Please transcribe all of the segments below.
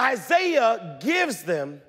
Isaiah gives them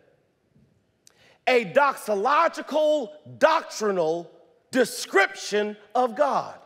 a doxological, doctrinal description of God.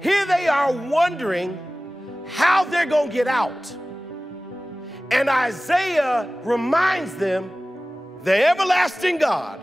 Here they are wondering how they're going to get out. And Isaiah reminds them the everlasting God,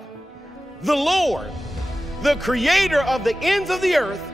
the Lord, the creator of the ends of the earth,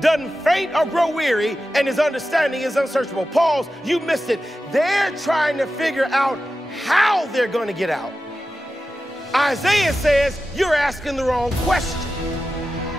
doesn't faint or grow weary, and his understanding is unsearchable. Pause, you missed it. They're trying to figure out how they're going to get out. Isaiah says, You're asking the wrong question.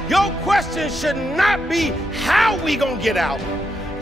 Your question should not be how we gonna get out.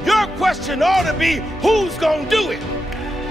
Your question ought to be who's gonna do it.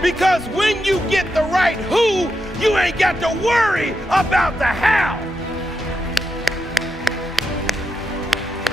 Because when you get the right who, you ain't got to worry about the how.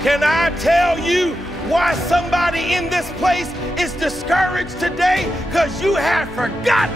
Can I tell you why somebody in this place is discouraged today? Because you have forgotten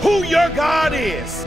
who your God is.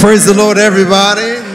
Praise the Lord, everybody.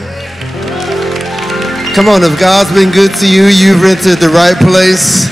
Come on, if God's been good to you, you've entered the right place.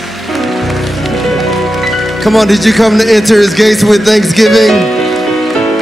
Come on, did you come to enter his gates with thanksgiving?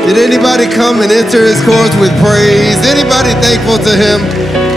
Did anybody come and enter his courts with praise? Anybody thankful to him?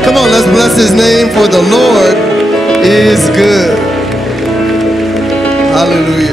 Come on, let's bless his name, for the Lord is good. Hallelujah.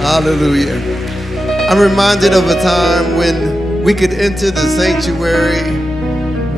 Hallelujah. I'm reminded of a time when we could enter the sanctuary,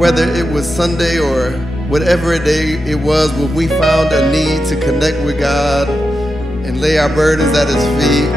whether it was Sunday or whatever day it was, when we found a need to connect with God and lay our burdens at His feet.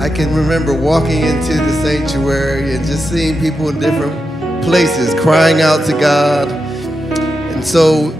I can remember walking into the sanctuary and just seeing people in different places crying out to God. And so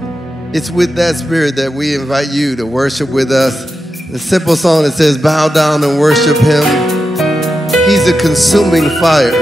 it's with that spirit that we invite you to worship with us. The simple song that says, Bow down and worship Him. He's a consuming fire.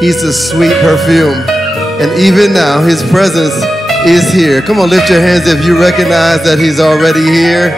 He's a sweet perfume. And even now, His presence is here. Come on, lift your hands if you recognize that He's already here.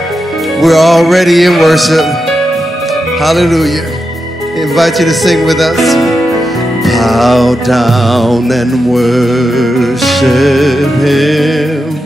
We're already in worship. Hallelujah. I invite you to sing with us. Bow down and worship Him.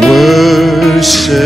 Worship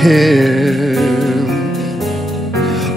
Him.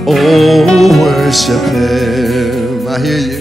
Oh, worship Him. I hear you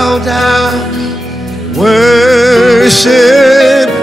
bow down, worship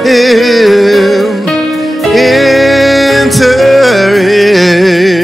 Him, enter in.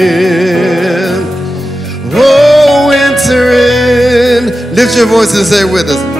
Oh, enter in. Lift your voice and say with us,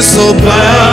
so come.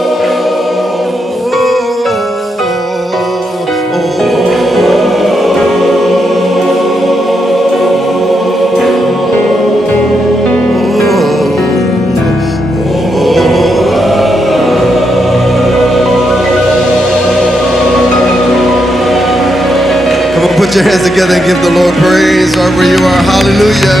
together and give the Lord praise right where you are. Hallelujah.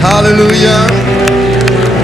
Hallelujah.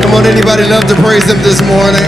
Come on, anybody love to praise him this morning?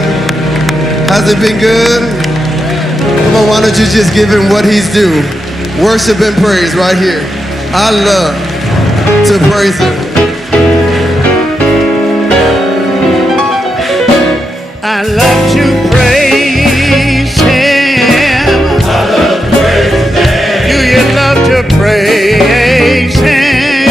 Has it been good? Come on, why don't you just give him what he's due? Worship and praise right here. I love to praise him. I love you.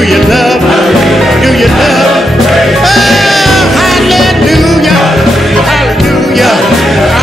do you love? Do you love? Oh, hallelujah, hallelujah.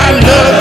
I love.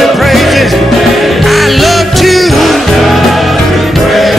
I love to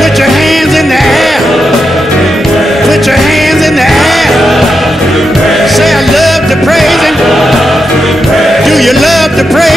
put your hands in the air. Put your hands in the air. Say I love. Do you love the praise?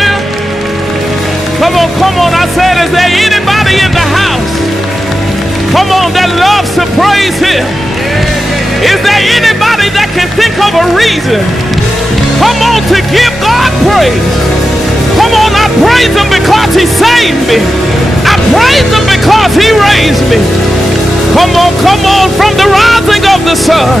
The sun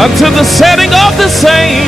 until the setting of the same.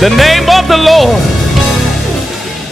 The name of the Lord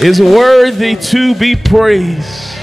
is worthy to be praised.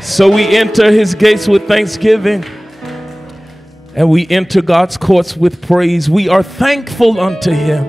So we enter his gates with thanksgiving and we enter God's courts with praise. We are thankful unto him.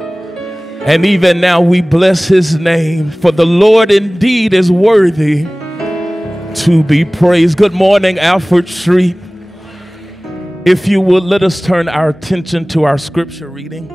And even now we bless his name, for the Lord indeed is worthy to be praised. Good morning, Alfred Street. If you would let us turn our attention to our scripture reading,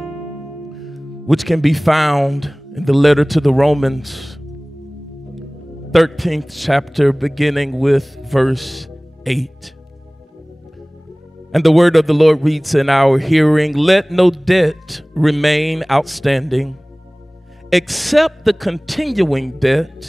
which can be found in the letter to the Romans, 13th chapter, beginning with verse 8. And the word of the Lord reads in our hearing Let no debt remain outstanding, except the continuing debt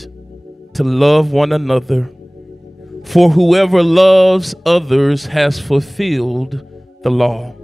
to love one another. For whoever loves others has fulfilled the law.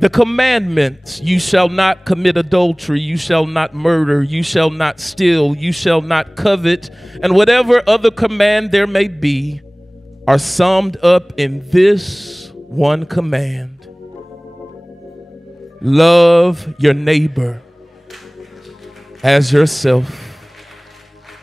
The commandments you shall not commit adultery, you shall not murder, you shall not steal, you shall not covet, and whatever other command there may be are summed up in this one command love your neighbor as yourself.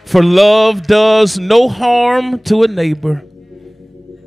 For love does no harm to a neighbor.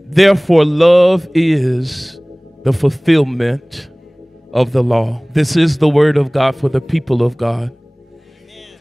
Therefore, love is the fulfillment of the law. This is the word of God for the people of God.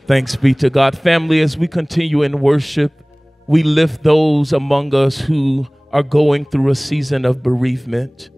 Thanks be to God. Family, as we continue in worship, we lift those among us who are going through a season of bereavement.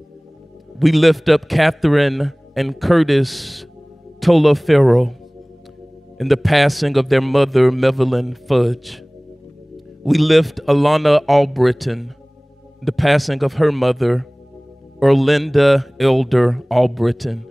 We lift up Catherine and Curtis Tola Tolaferro in the passing of their mother, Mevelyn Fudge. We lift Alana Albritton, the passing of her mother, Erlinda Elder Albritton.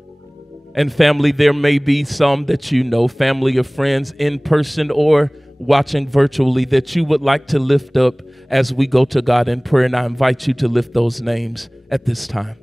And family, there may be some that you know, family or friends in person or watching virtually, that you would like to lift up as we go to God in prayer. And I invite you to lift those names at this time.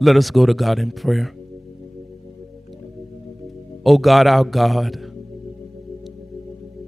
Let us go to God in prayer. Oh God, our God,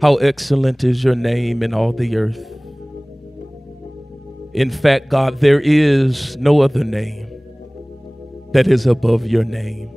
how excellent is your name in all the earth. In fact, God, there is no other name that is above your name.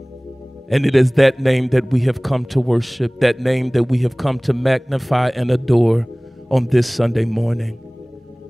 And it is that name that we have come to worship, that name that we have come to magnify and adore on this Sunday morning.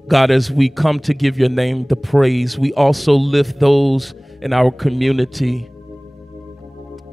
God, as we come to give your name the praise, we also lift those in our community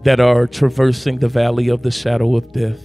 that are traversing the valley of the shadow of death.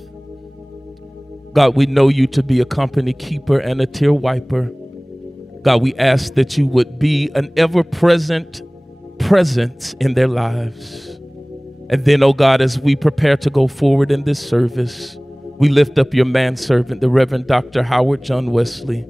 God, we know you to be a company keeper and a tear wiper. God, we ask that you would be an ever present presence in their lives. And then, oh God, as we prepare to go forward in this service, we lift up your manservant, the Reverend Dr. Howard John Wesley.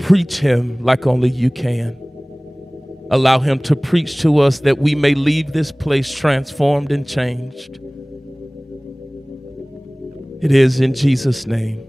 Preach him like only you can. Allow him to preach to us that we may leave this place transformed and changed. It is in Jesus' name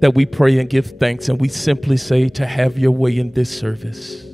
that we pray and give thanks, and we simply say to have your way in this service.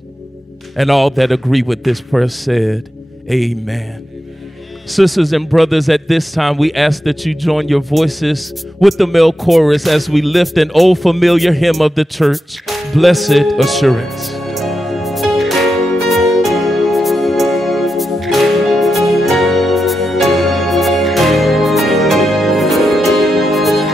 And all that agree with this prayer said, Amen. Sisters and brothers, at this time, we ask that you join your voices with the male chorus as we lift an old familiar hymn of the church, Blessed Assurance.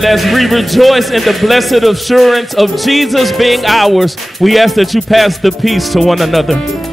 Beloved, as we rejoice in the blessed assurance of Jesus being ours, we ask that you pass the peace to one another.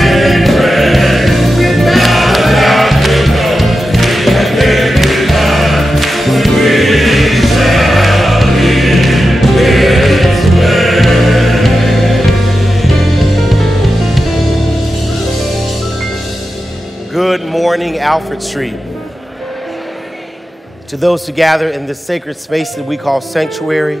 Those who gather in this sacred space that we call sanctuary,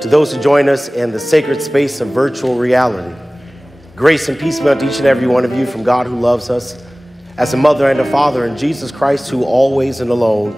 to those who join us in the sacred space of virtual reality, grace and peace be unto each and every one of you from God who loves us, as a mother and a father, and Jesus Christ, who always and alone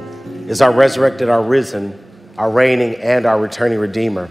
is our resurrected, our risen, our reigning, and our returning Redeemer.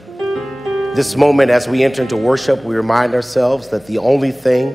This moment, as we enter into worship, we remind ourselves that the only thing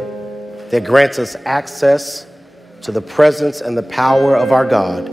that grants us access to the presence and the power of our God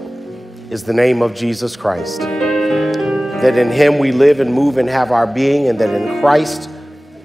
is the name of Jesus Christ. That in Him we live and move and have our being, and that in Christ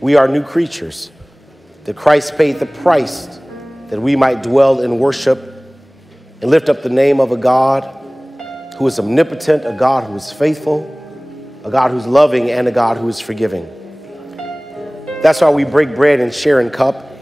we are new creatures. That Christ paid the price that we might dwell in worship and lift up the name of a God who is omnipotent, a God who is faithful, a God who's loving, and a God who is forgiving. That's why we break bread and share in cup.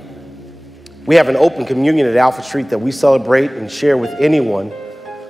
We have an open communion at Alfred Street that we celebrate and share with anyone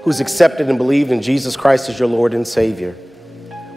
who's accepted and believed in Jesus Christ as your Lord and Savior.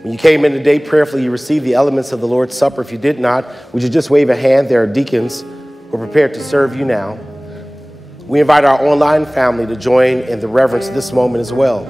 When you came in today, prayerfully, you received the elements of the Lord's Supper. If you did not, would you just wave a hand? There are deacons who are prepared to serve you now. We invite our online family to join in the reverence this moment as well,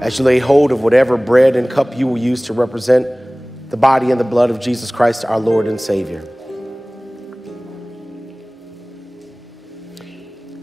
as you lay hold of whatever bread and cup you will use to represent the body and the blood of Jesus Christ, our Lord and Savior.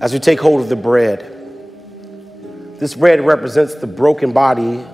As we take hold of the bread, this bread represents the broken body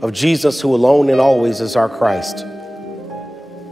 of Jesus, who alone and always is our Christ.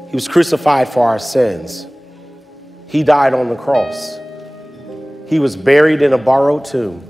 He was crucified for our sins. He died on the cross. He was buried in a borrowed tomb.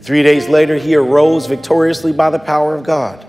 Three days later, he arose victoriously by the power of God.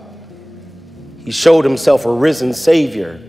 He showed himself a risen Savior.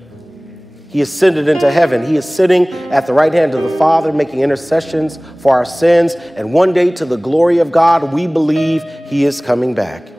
He ascended into heaven. He is sitting at the right hand of the Father, making intercessions for our sins. And one day, to the glory of God, we believe he is coming back.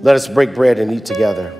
Let us break bread and eat together.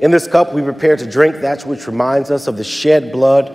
In this cup, we prepare to drink that which reminds us of the shed blood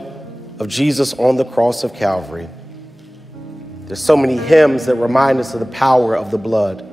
of Jesus on the cross of Calvary. There's so many hymns that remind us of the power of the blood.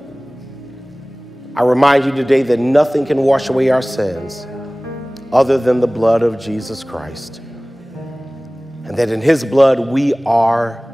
I remind you today that nothing can wash away our sins other than the blood of Jesus Christ. And that in his blood we are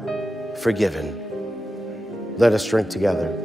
forgiven. Let us drink together.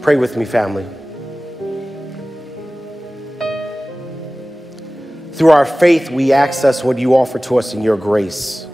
Pray with me, family. Through our faith, we access what you offer to us in your grace.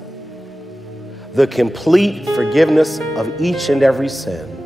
The complete forgiveness of each and every sin,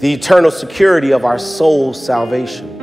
the eternal security of our soul's salvation,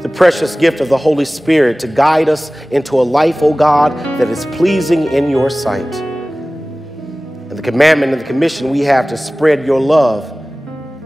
the precious gift of the Holy Spirit to guide us into a life, O God, that is pleasing in your sight, and the commandment and the commission we have to spread your love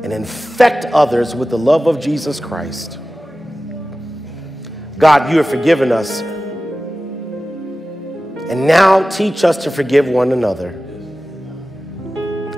and infect others with the love of Jesus Christ. God, you have forgiven us. And now teach us to forgive one another.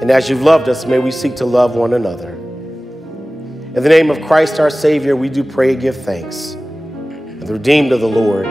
And as you've loved us, may we seek to love one another. In the name of Christ our Savior, we do pray and give thanks. And the redeemed of the Lord,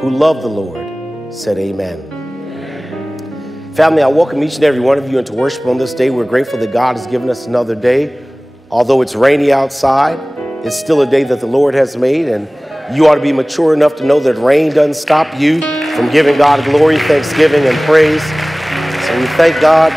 who love the Lord, said, Amen. Amen. Family, I welcome each and every one of you into worship on this day. We're grateful that God has given us another day. Although it's rainy outside, it's still a day that the Lord has made, and you ought to be mature enough to know that rain doesn't stop you from giving God glory, thanksgiving, and praise. So we thank God.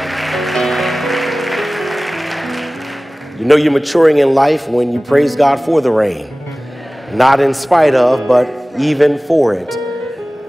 You know you're maturing in life when you praise God for the rain, not in spite of, but even for it.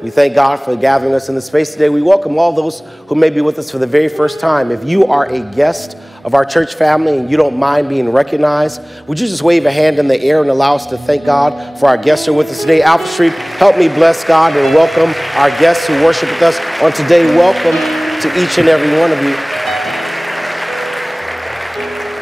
We thank God for gathering us in this space today. We welcome all those who may be with us for the very first time. If you are a guest, of our church family and you don't mind being recognized, would you just wave a hand in the air and allow us to thank God for our guests who are with us today? Alfred Street, help me bless God and welcome our guests who worship with us on today. Welcome to each and every one of you.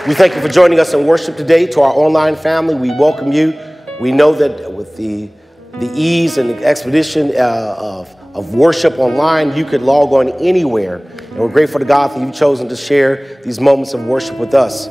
We thank you for joining us in worship today. To our online family, we welcome you. We know that with the, the ease and the expedition uh, of, of worship online, you could log on anywhere and we're grateful to God that you've chosen to share these moments of worship with us.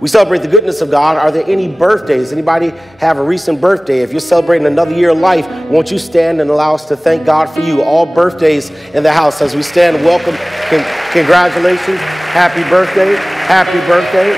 We celebrate the goodness of God. Are there any birthdays? Anybody have a recent birthday? If you're celebrating another year of life, won't you stand and allow us to thank God for you? All birthdays in the house. As we stand, welcome, con- congratulations, happy birthday, happy birthday,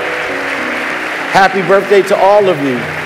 happy birthday to all of you.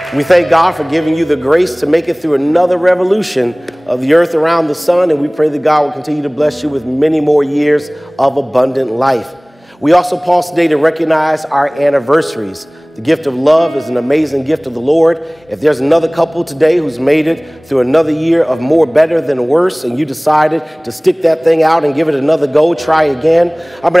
We thank God for giving you the grace to make it through another revolution of the earth around the sun, and we pray that God will continue to bless you with many more years of abundant life. We also pause today to recognize our anniversaries. The gift of love is an amazing gift of the Lord. If there's another couple today who's made it through another year of more better than worse, and you decided to stick that thing out and give it another go, try again, I'm to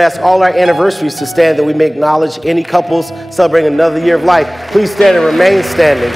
ask all our anniversaries to stand that we may acknowledge any couples celebrating another year of life. Please stand and remain standing.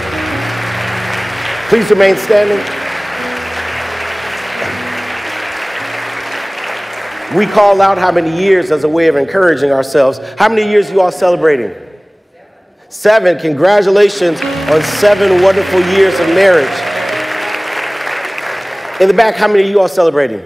Please remain standing. We call out how many years as a way of encouraging ourselves. How many years you all celebrating? Seven. Congratulations on seven wonderful years of marriage. In the back, how many of you all celebrating?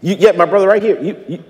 You, yeah, my brother right here. You, you,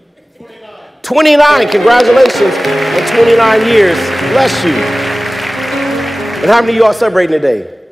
29. Congratulations on 29 years. Bless you. And how many of you all celebrating today?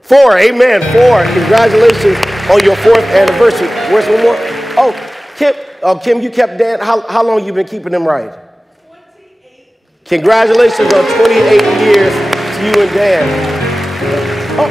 Four. Amen. Four. Congratulations on your fourth anniversary. Where's one more? Oh, Kim, oh, Kim you kept Dan. How, how long you been keeping them right? Congratulations on 28 years to you and Dan. Oh,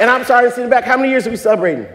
and I'm sorry to sit back. How many years are we celebrating?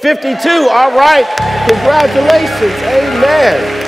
52. All right. Congratulations. Amen.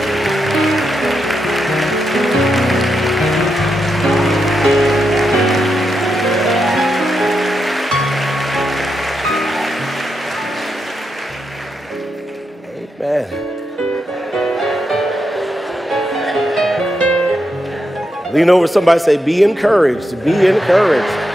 Lean over somebody say, Be encouraged. Be encouraged.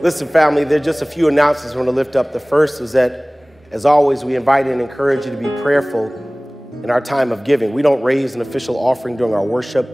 Listen, family, there's just a few announcements I want to lift up. The first is that, as always, we invite and encourage you to be prayerful in our time of giving. We don't raise an official offering during our worship.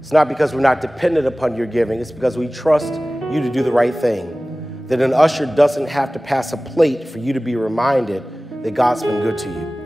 It's not because we're not dependent upon your giving, it's because we trust you to do the right thing. That an usher doesn't have to pass a plate for you to be reminded that God's been good to you.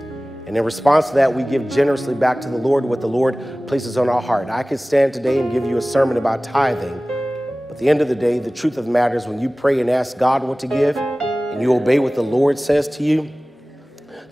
And in response to that, we give generously back to the Lord what the Lord places on our heart. I could stand today and give you a sermon about tithing, but at the end of the day, the truth of the matter is when you pray and ask God what to give and you obey what the Lord says to you,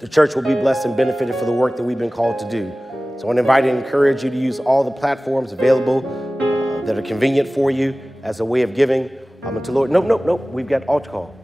the church will be blessed and benefited for the work that we've been called to do. So I want to invite and encourage you to use all the platforms available uh, that are convenient for you as a way of giving um, unto Lord. Nope, nope, nope. We've got altar call.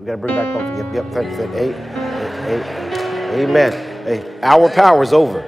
We've got to bring back coffee. Yep, yep. Thank you. Eight, eight. Amen. Hey, our power is over.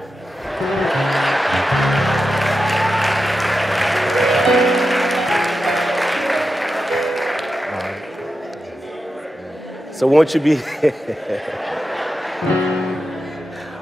So won't you be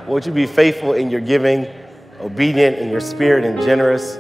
won't you be faithful in your giving, obedient in your spirit and generous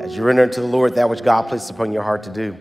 as you render to the Lord that which God placed upon your heart to do.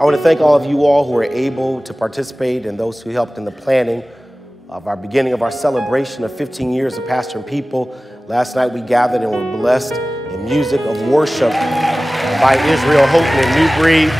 I want to thank all of you all who were able to participate and those who helped in the planning of our beginning of our celebration of 15 years of Pastor and People. Last night we gathered and were blessed in music of worship by Israel Houghton and New Breed.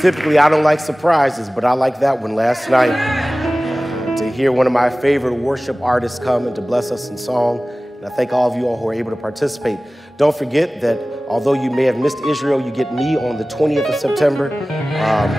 Typically, I don't like surprises, but I like that one last night. To hear one of my favorite worship artists come and to bless us in song. And I thank all of you all who are able to participate. Don't forget that although you may have missed Israel, you get me on the 20th of September. Um,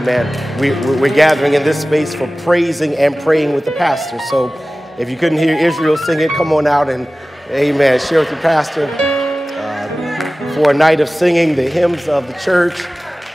amen. We, we're gathering in this space for praising and praying with the pastor. So if you couldn't hear Israel sing it, come on out and, amen, share with your pastor uh, for a night of singing the hymns of the church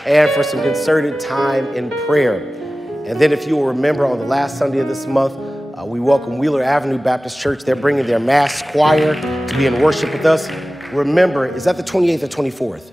and for some concerted time in prayer. And then, if you will remember, on the last Sunday of this month, uh, we welcome Wheeler Avenue Baptist Church. They're bringing their mass choir to be in worship with us. Remember, is that the 28th or 24th?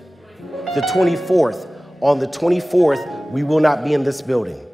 The 24th. On the 24th, we will not be in this building.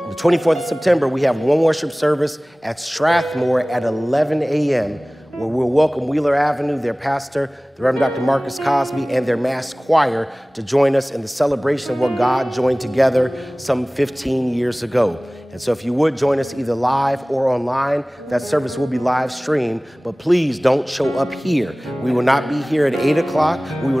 On the 24th of September, we have one worship service at Strathmore at 11 a.m where we'll welcome Wheeler Avenue, their pastor, the Reverend Dr. Marcus Cosby, and their mass choir to join us in the celebration of what God joined together some 15 years ago. And so, if you would join us either live or online, that service will be live streamed. But please don't show up here. We will not be here at 8 o'clock. We will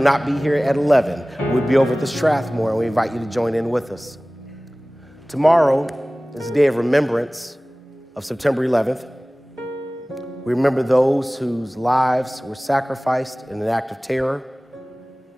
not be here at 11. We'll be over at the Strathmore, and we invite you to join in with us. Tomorrow is a day of remembrance of September 11th. We remember those whose lives were sacrificed in an act of terror.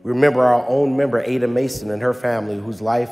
We remember our own member, Ada Mason, and her family, whose life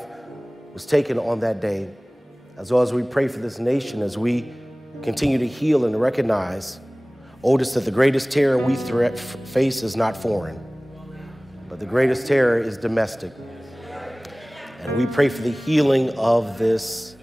was taken on that day, as well as we pray for this nation as we continue to heal and recognize, oh, Otis, that the greatest terror we threat, face is not foreign, but the greatest terror is domestic. And we pray for the healing of this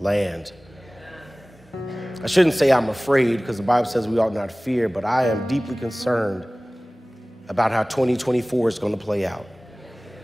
land. I shouldn't say I'm afraid because the Bible says we ought not fear, but I am deeply concerned about how 2024 is going to play out.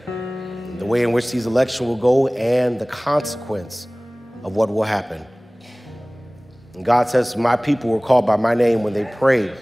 The way in which these elections will go and the consequence of what will happen. And God says, My people were called by my name when they pray,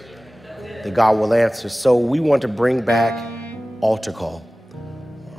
that God will answer. So we want to bring back altar call.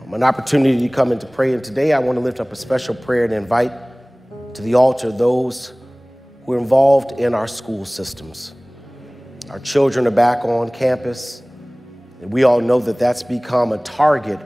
Um, an opportunity to come into pray. And today I want to lift up a special prayer and invite to the altar those who are involved in our school systems. Our children are back on campus, and we all know that that's become a target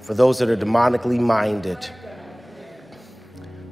for those that are demonically minded.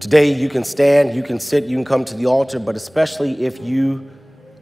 Today, you can stand, you can sit, you can come to the altar, but especially if you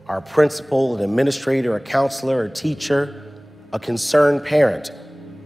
are a principal, an administrator, a counselor, a teacher, a concerned parent,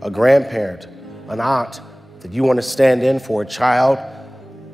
a grandparent, an aunt, that you want to stand in for a child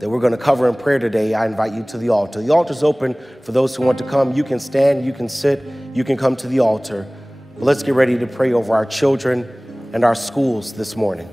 that we're going to cover in prayer today, I invite you to the altar. The altar is open for those who want to come. You can stand, you can sit, you can come to the altar. But let's get ready to pray over our children and our schools this morning.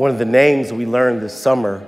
One of the names we learned this summer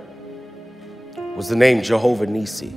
was the name Jehovah Nisi.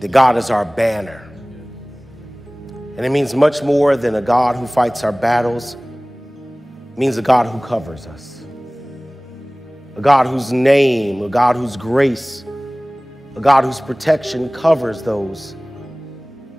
That God is our banner. And it means much more than a God who fights our battles. It means a God who covers us. A God whose name, a God whose grace, a God whose protection covers those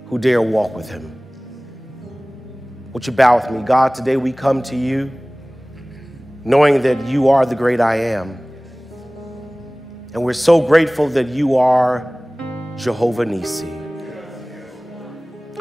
who dare walk with him. Won't you bow with me? God, today we come to you knowing that you are the great I am. And we're so grateful that you are Jehovah Nisi,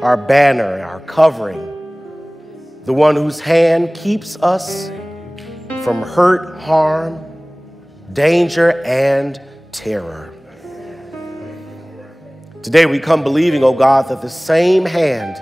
our banner, our covering, the one whose hand keeps us from hurt, harm, danger, and terror. Today we come believing, oh God, that the same hand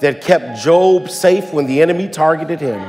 that kept Job safe when the enemy targeted him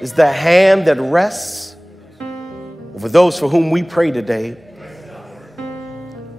is the hand that rests over those for whom we pray today.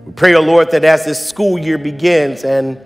We pray, O oh Lord, that as this school year begins and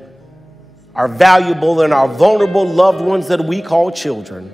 our valuable and our vulnerable loved ones that we call children,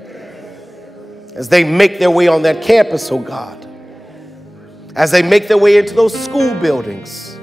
as they make their way on that campus, oh God, as they make their way into those school buildings,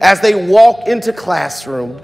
as they walk into classroom.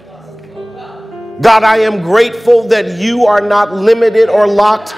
God, I am grateful that you are not limited or locked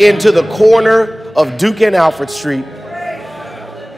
into the corner of Duke and Alfred Street.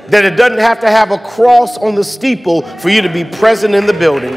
That it doesn't have to have a cross on the steeple for you to be present in the building.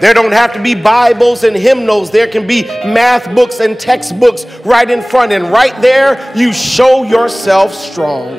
There don't have to be Bibles and hymnals. There can be math books and textbooks right in front. And right there, you show yourself strong.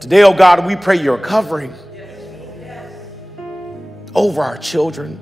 Today, oh God, we pray your covering over our children.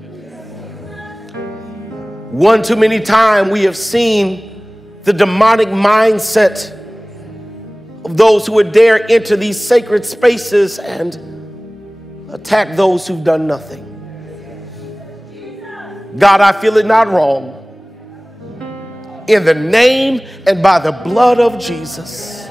One too many time we have seen the demonic mindset of those who would dare enter these sacred spaces and attack those who've done nothing. God, I feel it not wrong. In the name and by the blood of Jesus,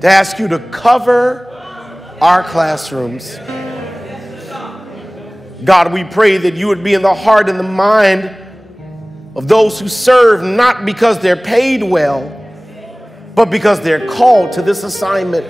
to ask you to cover our classrooms. God, we pray that you would be in the heart and the mind of those who serve not because they're paid well, but because they're called to this assignment.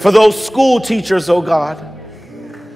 For those school teachers, oh God,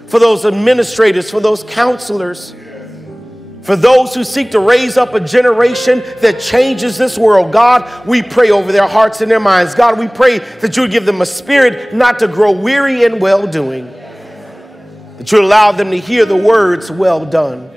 for those administrators, for those counselors, for those who seek to raise up a generation that changes this world. God, we pray over their hearts and their minds. God, we pray that you would give them a spirit not to grow weary in well doing, that you allow them to hear the words, well done,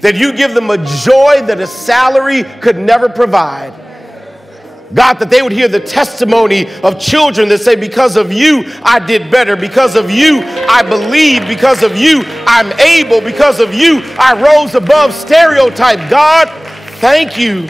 that you give them a joy that a salary could never provide God, that they would hear the testimony of children that say, Because of you, I did better. Because of you, I believe. Because of you, I'm able. Because of you, I rose above stereotype. God, thank you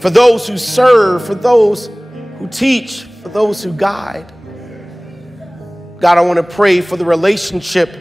for those who serve, for those who teach, for those who guide. God, I want to pray for the relationship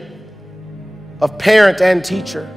of parent and teacher.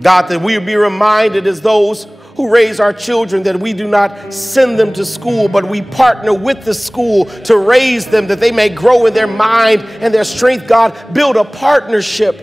God, that we be reminded as those who raise our children that we do not send them to school, but we partner with the school to raise them that they may grow in their mind and their strength. God, build a partnership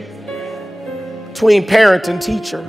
between parent and teacher.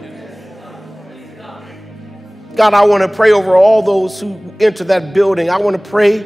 God, I want to pray over all those who enter that building. I want to pray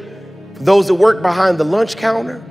for those that work behind the lunch counter.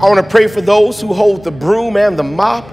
I want to pray for those who hold the broom and the mop.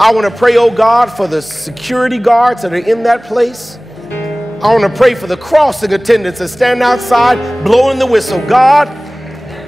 I want to pray, oh God, for the security guards that are in that place. I want to pray for the crossing attendants that stand outside blowing the whistle. God,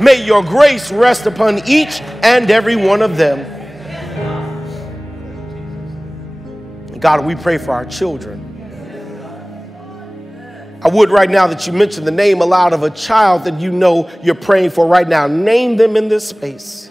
may your grace rest upon each and every one of them. God, we pray for our children. I would right now that you mention the name aloud of a child that you know you're praying for right now. Name them in this space.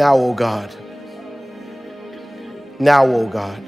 Now, O oh God, now, O oh God,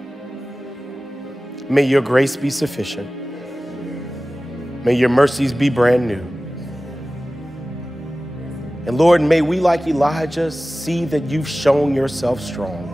may your grace be sufficient. May your mercies be brand new. And Lord, may we, like Elijah, see that you've shown yourself strong.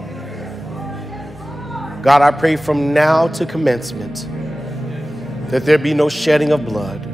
God, I pray from now to commencement that there be no shedding of blood.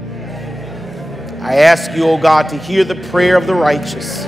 I ask you, O oh God, to hear the prayer of the righteous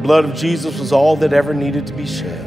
blood of Jesus was all that ever needed to be shed.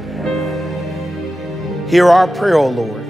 Hear our prayer, O Lord.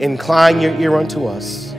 Incline your ear unto us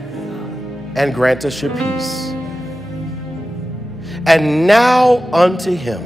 and grant us your peace. And now unto him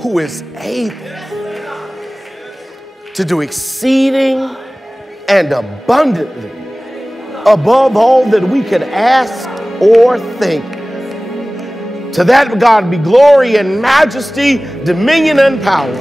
who is able to do exceeding and abundantly above all that we could ask or think to that God be glory and majesty, dominion and power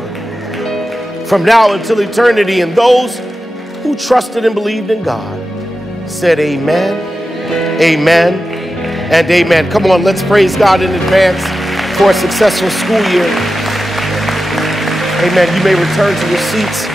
from now until eternity. And those who trusted and believed in God said, Amen, Amen, and Amen. Come on, let's praise God in advance for a successful school year. Amen. You may return to your seats.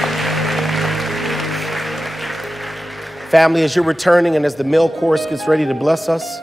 Family, as you're returning and as the male chorus gets ready to bless us,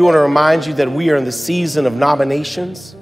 do want to remind you that we are in the season of nominations.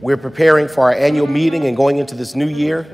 We're preparing for our annual meeting and going into this new year.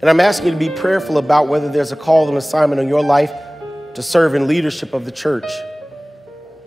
And I'm asking you to be prayerful about whether there's a call and assignment on your life to serve in leadership of the church.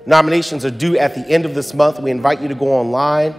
Nominations are due at the end of this month. We invite you to go online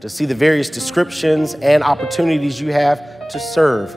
to see the various descriptions and opportunities you have to serve.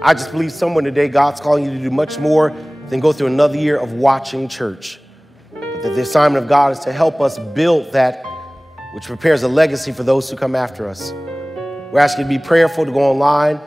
I just believe someone today, God's calling you to do much more than go through another year of watching church. That the assignment of God is to help us build that which prepares a legacy for those who come after us. We're asking you to be prayerful, to go online,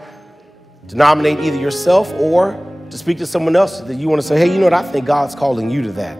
to nominate either yourself or to speak to someone else that you want to say, hey, you know what? I think God's calling you to that.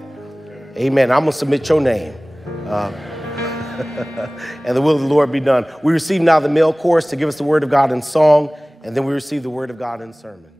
Amen. I'm going to submit your name. Uh, and the will of the Lord be done. We receive now the male chorus to give us the word of God in song, and then we receive the word of God in sermon.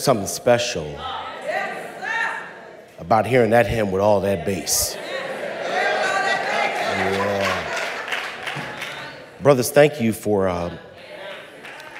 There's something special about hearing that hymn with all that bass. Brothers, thank you for, uh,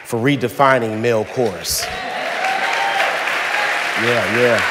for redefining male chorus. Yeah, yeah.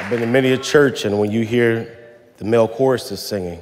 I've been in many a church, and when you hear the male choruses singing,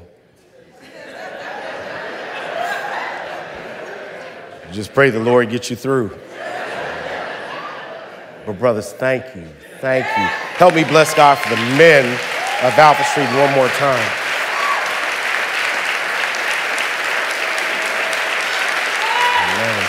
just pray the Lord get you through. But, brothers, thank you. Thank you. Help me bless God for the men of Alfred Street one more time. Amen.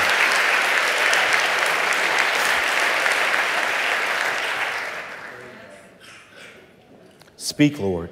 Speak, Lord,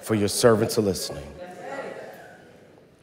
for your servants are listening.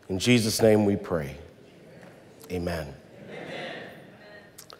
In Jesus' name we pray. Amen. A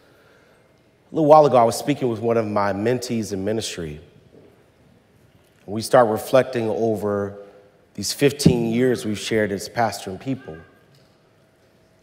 little while ago, I was speaking with one of my mentees in ministry. We start reflecting over these 15 years we've shared as pastor and people.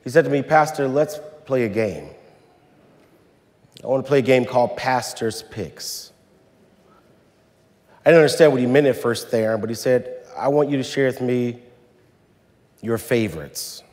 He said to me, Pastor, let's play a game. I want to play a game called Pastor's Picks. I didn't understand what he meant at first there, but he said, I want you to share with me your favorites.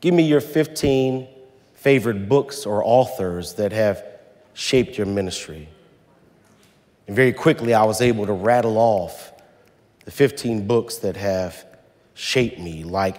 Give me your 15 favorite books or authors that have shaped your ministry. And very quickly, I was able to rattle off the 15 books that have shaped me, like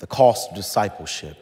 The Cost of Discipleship,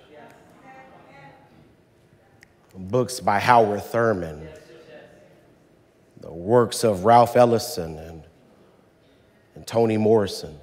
books by Howard Thurman, the works of Ralph Ellison and, and Toni Morrison.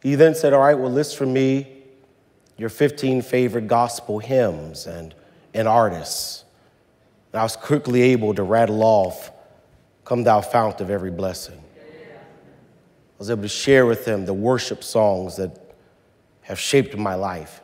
He then said, All right, well, list for me your 15 favorite gospel hymns and, and artists. And I was quickly able to rattle off, Come Thou Fount of Every Blessing. I was able to share with them the worship songs that have shaped my life.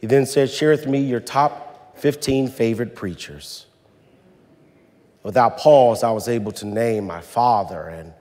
He then said, Share with me your top 15 favorite preachers. Without pause, I was able to name my father and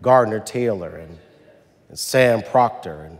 Gardner Taylor and, and Sam Proctor and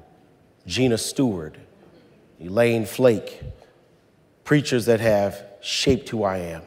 Gina Stewart, Elaine Flake, preachers that have shaped who I am.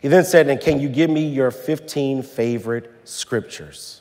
He then said, And can you give me your 15 favorite scriptures?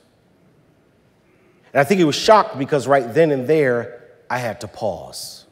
And I think he was shocked because right then and there, I had to pause.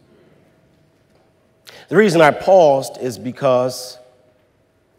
The reason I paused is because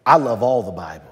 I love all the Bible.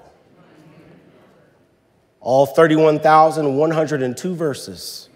All 31,102 verses,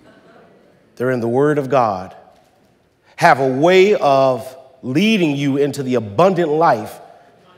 they're in the Word of God, have a way of leading you into the abundant life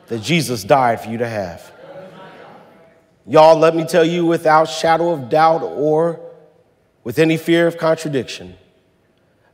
that Jesus died for you to have. Y'all, let me tell you without shadow of doubt or with any fear of contradiction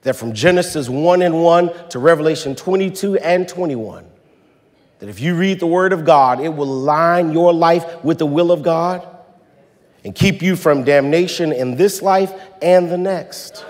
that from Genesis 1 and 1 to Revelation 22 and 21, that if you read the Word of God, it will align your life with the will of God and keep you from damnation in this life and the next.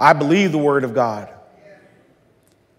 I believe the Word of God.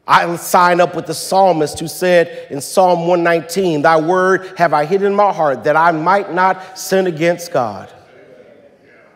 I sign up with the psalmist who said in Psalm 119, Thy word have I hid in my heart that I might not sin against God.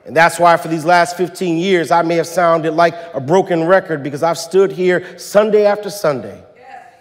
And that's why for these last 15 years, I may have sounded like a broken record because I've stood here Sunday after Sunday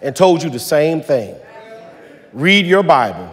and told you the same thing. Read your Bible,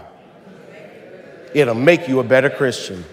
it'll make you a better Christian.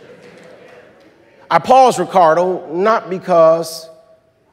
I pause, Ricardo, not because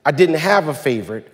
I didn't have a favorite,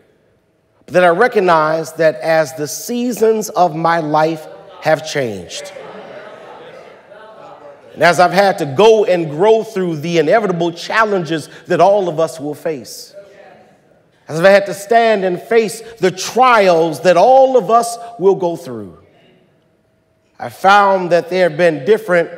but that I recognized that as the seasons of my life have changed, and as I've had to go and grow through the inevitable challenges that all of us will face, as I've had to stand and face the trials that all of us will go through, I found that there have been different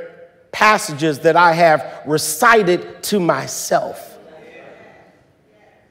passages that I have recited to myself.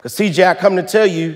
Because, CJ, I come to tell you,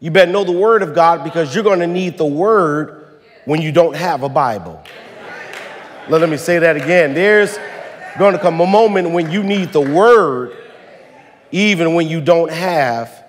you better know the Word of God because you're going to need the Word when you don't have a Bible. Let me say that again. There's going to come a moment when you need the Word even when you don't have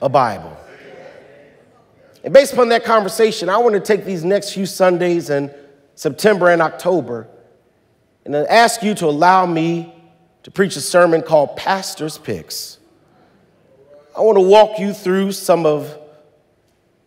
a Bible. And based upon that conversation, I want to take these next few Sundays in September and October and ask you to allow me to preach a sermon called Pastor's Picks. I want to walk you through some of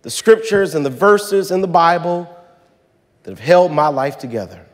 the scriptures and the verses in the Bible that have held my life together.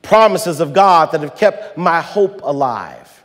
Promises of God that have kept my hope alive.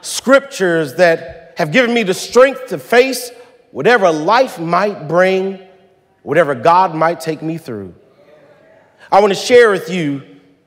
Scriptures that have given me the strength to face whatever life might bring, whatever God might take me through. I want to share with you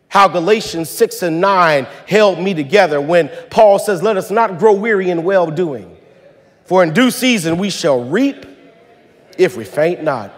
how Galatians 6 and 9 held me together when Paul says, Let us not grow weary in well doing. For in due season we shall reap if we faint not.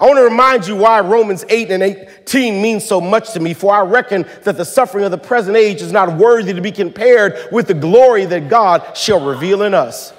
I want to remind you why Romans 8 and 18 means so much to me, for I reckon that the suffering of the present age is not worthy to be compared with the glory that God shall reveal in us.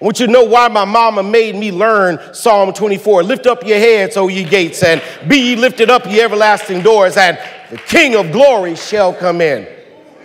I want you to know why my mama made me learn Psalm 24. Lift up your heads, O ye gates, and be ye lifted up, ye everlasting doors, and the King of glory shall come in.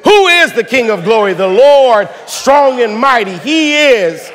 Who is the King of glory? The Lord, strong and mighty. He is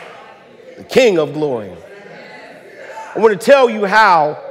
the King of glory. I want to tell you how,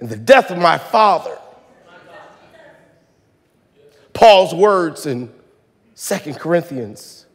in the death of my father, Paul's words in Second Corinthians,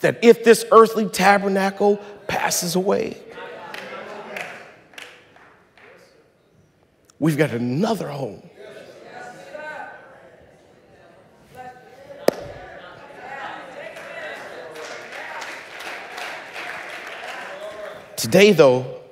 that if this earthly tabernacle passes away, we've got another home. Today, though,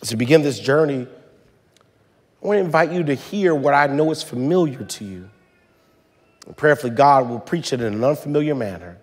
as we begin this journey, I want to invite you to hear what I know is familiar to you. And prayerfully, God will preach it in an unfamiliar manner.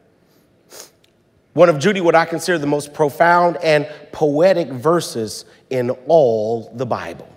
One of Judy, what I consider the most profound and poetic verses in all the Bible.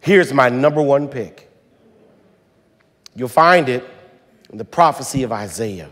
Here's my number one pick. You'll find it in the prophecy of Isaiah.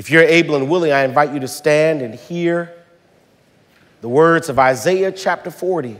If you're able and willing, I invite you to stand and hear the words of Isaiah chapter 40,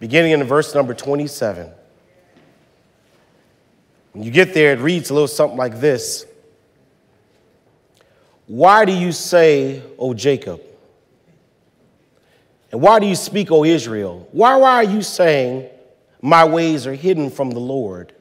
beginning in verse number 27. When you get there, it reads a little something like this Why do you say, O Jacob? And why do you speak, O Israel? Why, why are you saying, My ways are hidden from the Lord?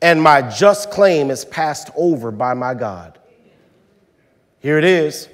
And my just claim is passed over by my God. Here it is.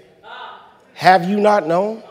Have you not known?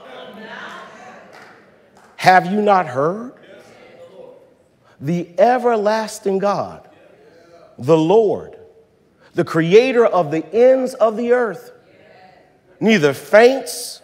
Have you not heard? The everlasting God, the Lord, the creator of the ends of the earth, neither faints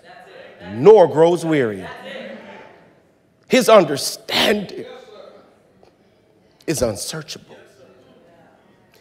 nor grows weary. His understanding is unsearchable.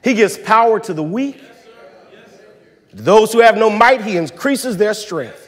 He gives power to the weak. Those who have no might, he increases their strength.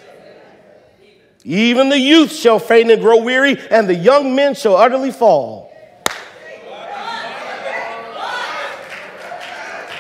Even the youth shall faint and grow weary, and the young men shall utterly fall.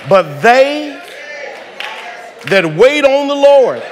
But they that wait on the Lord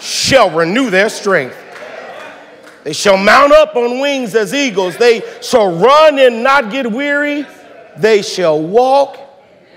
shall renew their strength. They shall mount up on wings as eagles. They shall run and not get weary. They shall walk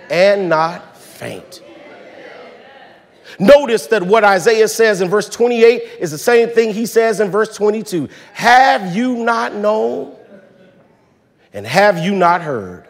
and not faint. Notice that what Isaiah says in verse 28 is the same thing he says in verse 22. Have you not known? And have you not heard?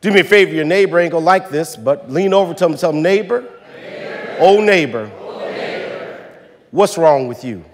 Do me a favor, your neighbor ain't gonna like this, but lean over to him and tell him, neighbor, neighbor. oh neighbor, oh, neighbor. Wrong what's wrong with you?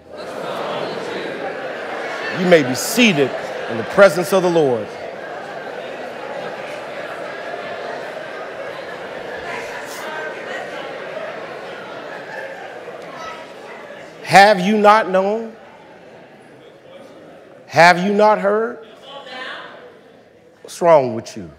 You may be seated in the presence of the Lord. Have you not known? Have you not heard? What's wrong with you?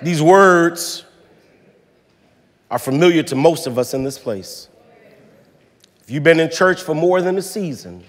These words are familiar to most of us in this place. If you've been in church for more than a season,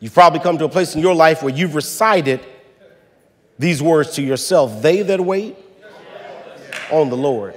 you've probably come to a place in your life where you've recited these words to yourself They that wait on the Lord.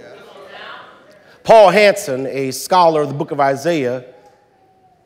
Paul Hanson, a scholar of the book of Isaiah,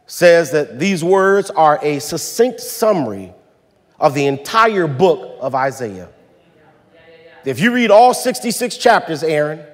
says that these words are a succinct summary of the entire book of Isaiah. If you read all 66 chapters, Aaron,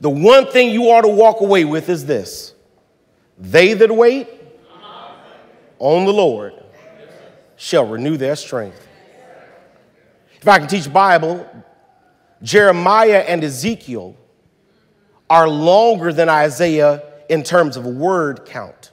the one thing you ought to walk away with is this They that wait on the Lord shall renew their strength. If I can teach Bible, Jeremiah and Ezekiel are longer than Isaiah in terms of word count.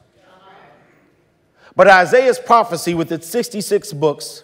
But Isaiah's prophecy, with its 66 books,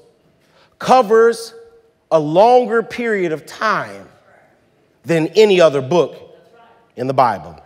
covers a longer period of time than any other book in the Bible.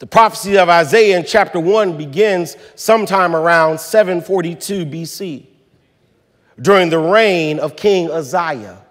The prophecy of Isaiah in chapter 1 begins sometime around 742 BC during the reign of King Uzziah.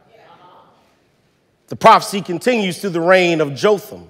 The prophecy continues through the reign of Jotham,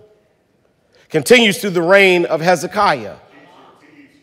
continues through the reign of Hezekiah,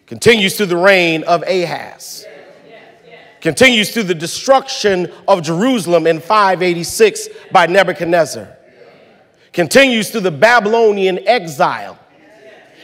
continues through the reign of Ahaz, continues through the destruction of Jerusalem in 586 by Nebuchadnezzar, continues through the Babylonian exile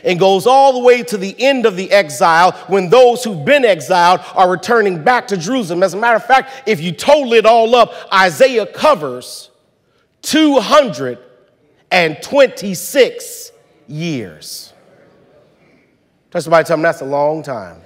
and goes all the way to the end of the exile when those who've been exiled are returning back to Jerusalem. As a matter of fact, if you total it all up, Isaiah covers 226 years. Touch somebody tell them that's a long time.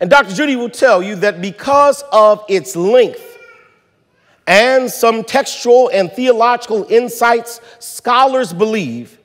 And Dr. Judy will tell you that because of its length and some textual and theological insights, scholars believe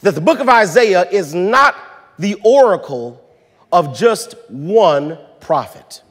that the book of Isaiah is not the oracle of just one prophet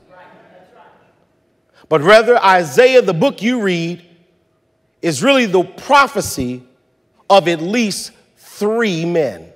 but rather Isaiah, the book you read, is really the prophecy of at least three men.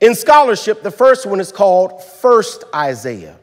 In scholarship, the first one is called First Isaiah.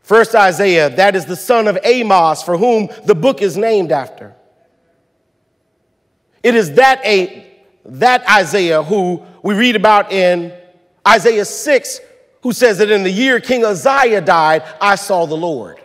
First Isaiah, that is the son of Amos, for whom the book is named after. It is that, a, that Isaiah who we read about in Isaiah 6, who says that in the year King Uzziah died, I saw the Lord.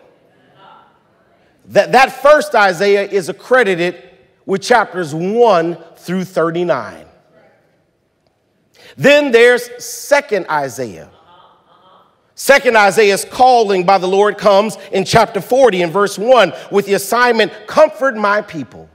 That, that first Isaiah is accredited with chapters 1 through 39. Then there's second Isaiah. Second Isaiah's calling by the Lord comes in chapter 40 and verse 1 with the assignment, Comfort my people.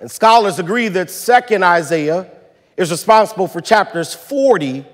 And scholars agree that second Isaiah is responsible for chapters 40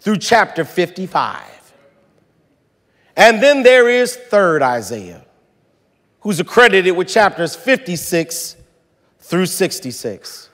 through chapter 55. And then there is 3rd Isaiah, who's accredited with chapters 56 through 66.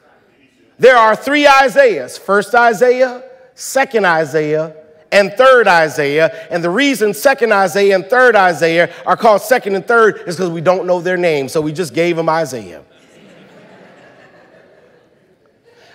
There are three Isaiahs 1st Isaiah, 2nd Isaiah, and 3rd Isaiah. And the reason 2nd Isaiah and 3rd Isaiah are called 2nd and 3rd is because we don't know their names, so we just gave them Isaiah.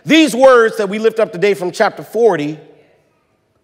These words that we lift up today from chapter 40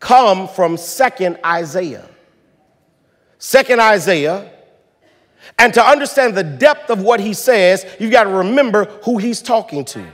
come from 2nd Isaiah. 2nd Isaiah and to understand the depth of what he says, you've got to remember who he's talking to.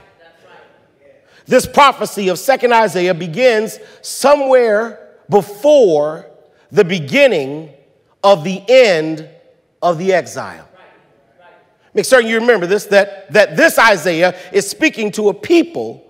This prophecy of 2nd Isaiah begins somewhere before the beginning of the end of the exile. Make certain you remember this that, that this Isaiah is speaking to a people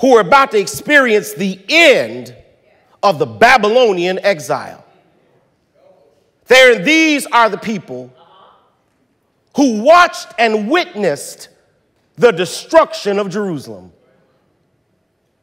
who are about to experience the end of the Babylonian exile. There, these are the people who watched and witnessed the destruction of Jerusalem.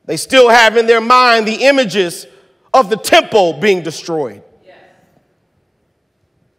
They still have in their mind the images of the temple being destroyed.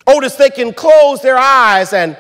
Otis, they can close their eyes and,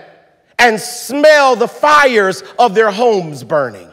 and smell the fires of their homes burning.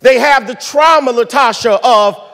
They have the trauma, Latasha, of,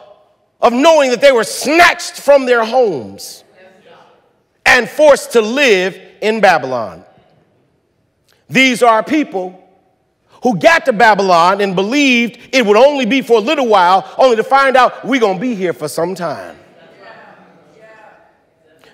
of knowing that they were snatched from their homes and forced to live in Babylon. These are people who got to Babylon and believed it would only be for a little while, only to find out we're going to be here for some time.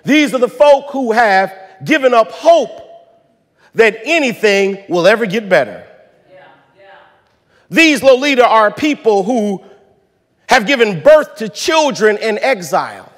These are the folk who have given up hope that anything will ever get better. These, Lolita, are people who have given birth to children in exile.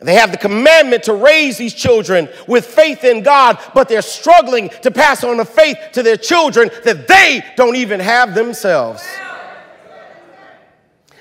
They have the commandment to raise these children with faith in God, but they're struggling to pass on the faith to their children that they don't even have themselves.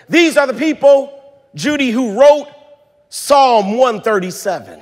These are the people, Judy, who wrote Psalm 137.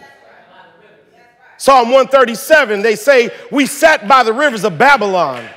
Psalm 137, they say, We sat by the rivers of Babylon,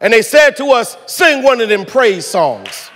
and they said to us, Sing one of them praise songs.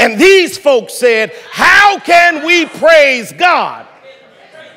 And these folks said, How can we praise God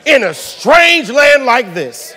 in a strange land like this?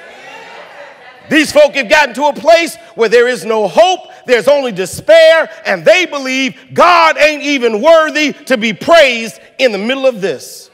These folk have gotten to a place where there is no hope, there's only despair, and they believe God ain't even worthy to be praised in the middle of this.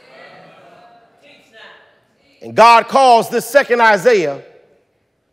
And God calls this second Isaiah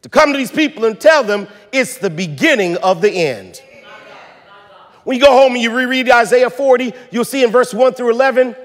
to come to these people and tell them it's the beginning of the end. When you go home and you reread Isaiah 40, you'll see in verse 1 through 11,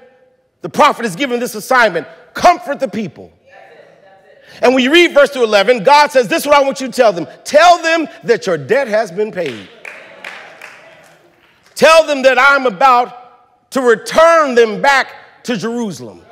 the prophet is given this assignment comfort the people. And when you read verse 2 11, God says, This is what I want you to tell them. Tell them that your debt has been paid. Tell them that I'm about to return them back to Jerusalem.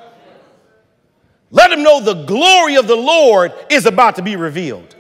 Let them know the glory of the Lord is about to be revealed.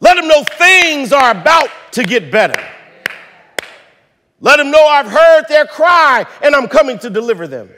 Let them know things are about to get better. Let them know I've heard their cry and I'm coming to deliver them.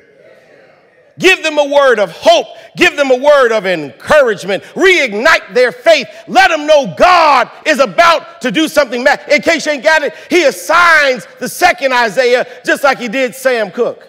Give them a word of hope. Give them a word of encouragement. Reignite their faith. Let them know God is about to do something. In case you ain't got it, he assigns the second Isaiah just like he did Sam Cooke.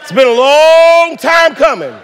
It's been a long time coming.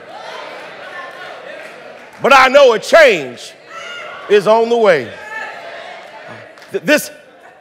But I know a change is on the way. This,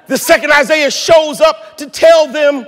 the second Isaiah shows up to tell them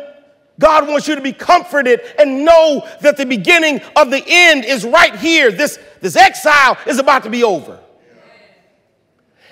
God wants you to be comforted and know that the beginning of the end is right here. This, this exile is about to be over.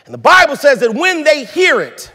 And the Bible says that when they hear it,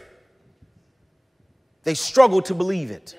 they struggle to believe it.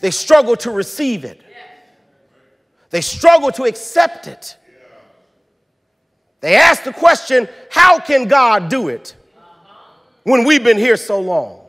They struggle to receive it. They struggle to accept it. They ask the question, how can God do it when we've been here so long?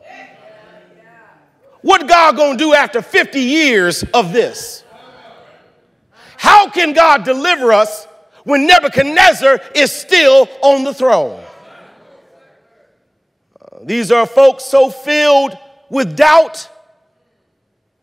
What God gonna do after 50 years of this? How can God deliver us when Nebuchadnezzar is still on the throne? Uh, these are folks so filled with doubt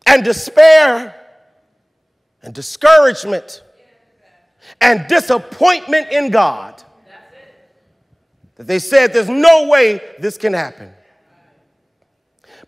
and despair and discouragement and disappointment in God that they said, There's no way this can happen.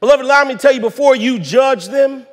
Beloved, allow me to tell you before you judge them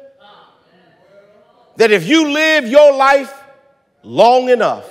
that if you live your life long enough,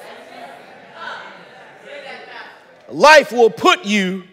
life will put you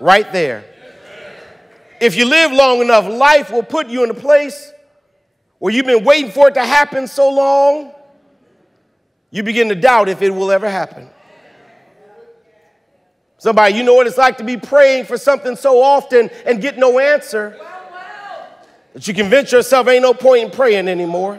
right there. If you live long enough, life will put you in a place where you've been waiting for it to happen so long, you begin to doubt if it will ever happen. Somebody, you know what it's like to be praying for something so often and get no answer that you convince yourself ain't no point in praying anymore.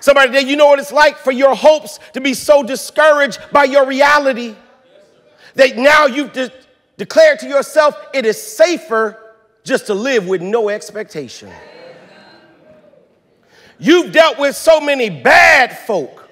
Somebody, that you know what it's like for your hopes to be so discouraged by your reality that now you've de- declared to yourself it is safer just to live with no expectation. You've dealt with so many bad folk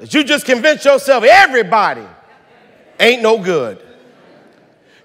that you just convince yourself everybody ain't no good.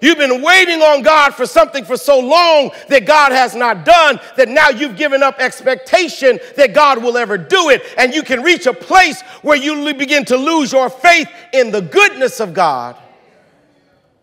You've been waiting on God for something for so long that God has not done that now you've given up expectation that God will ever do it. And you can reach a place where you begin to lose your faith in the goodness of God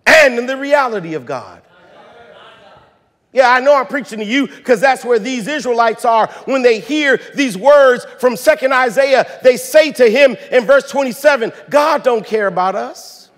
and in the reality of God. Yeah, I know I'm preaching to you because that's where these Israelites are. When they hear these words from 2nd Isaiah, they say to him in verse 27, God don't care about us.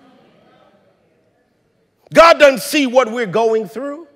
God doesn't see what we're going through.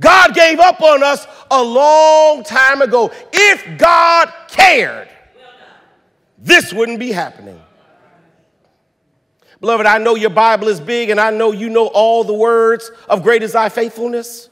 God gave up on us a long time ago. If God cared, this wouldn't be happening. Beloved, I know your Bible is big and I know you know all the words of great is thy faithfulness.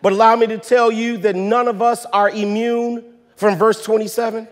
But allow me to tell you that none of us are immune from verse 27.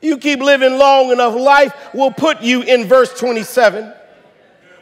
You keep living long enough, life will put you in verse 27.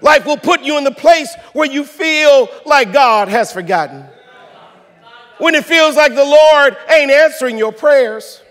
Life will put you in the place where you feel like God has forgotten. When it feels like the Lord ain't answering your prayers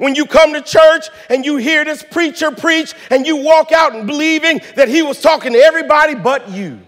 when you come to church and you hear this preacher preach and you walk out and believing that he was talking to everybody but you.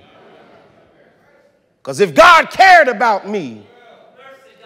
Because if God cared about me,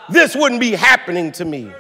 this wouldn't be happening to me.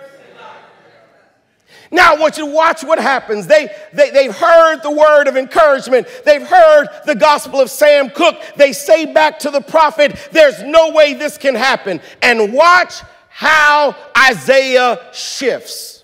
Now I want you to watch what happens. They, they, they've heard the word of encouragement. They've heard the gospel of Sam Cooke. They say back to the prophet, there's no way this can happen. And watch how Isaiah shifts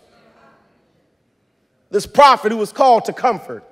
this prophet who was called to comfort,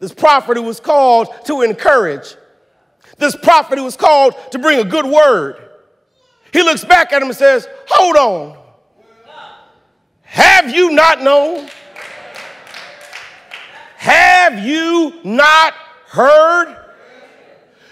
this prophet who was called to encourage, this prophet who was called to bring a good word. He looks back at him and says, Hold on. Have you not known? Have you not heard?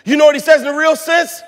You know what he says in the real sense?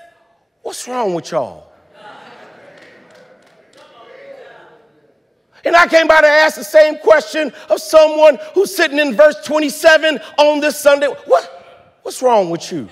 What's wrong with y'all? And I came by to ask the same question of someone who's sitting in verse 27 on this Sunday. What, what's wrong with you?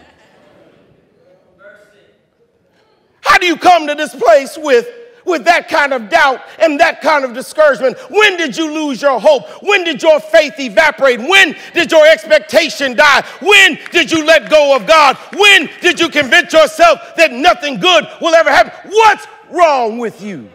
How do you come to this place with, with that kind of doubt and that kind of discouragement? When did you lose your hope? When did your faith evaporate? When did your expectation die? When did you let go of God? When did you convince yourself that nothing good will ever happen? What's wrong with you?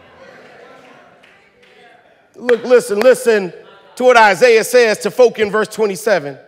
Look, listen, listen to what Isaiah says to folk in verse 27.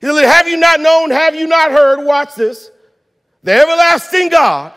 He said, Have you not known? Have you not heard? Watch this. The everlasting God,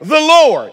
the Lord,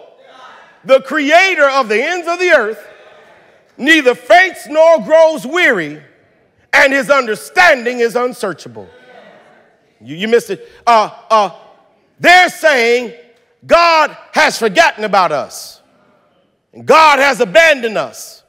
the creator of the ends of the earth, neither faints nor grows weary, and his understanding is unsearchable. You, you missed it. Uh, uh, they're saying God has forgotten about us, and God has abandoned us.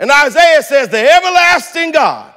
And Isaiah says, The everlasting God,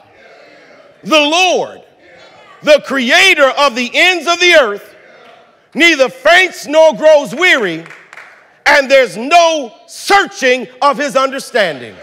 the Lord, the creator of the ends of the earth, neither faints nor grows weary, and there's no searching of his understanding.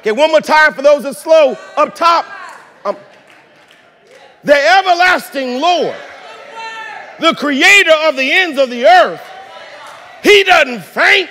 Okay, one more time for those that slow up top. Um, the everlasting Lord, the creator of the ends of the earth, he doesn't faint,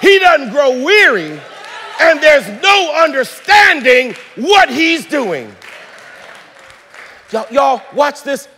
he doesn't grow weary and there's no understanding what he's doing. Y'all, y'all watch this.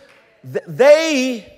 They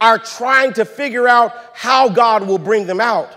are trying to figure out how God will bring them out.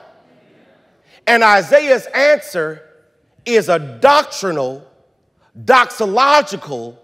And Isaiah's answer is a doctrinal, doxological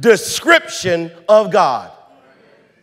description of God.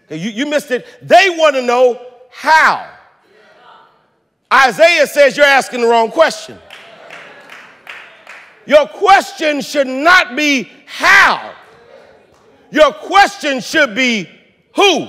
Okay, you, you missed it. They want to know how. Isaiah says you're asking the wrong question. Your question should not be how. Your question should be who.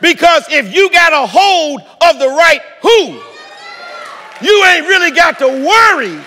Because if you got a hold of the right who, you ain't really got to worry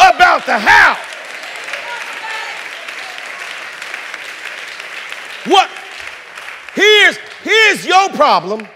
about the how. What? Here's, here's your problem.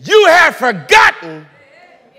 You have forgotten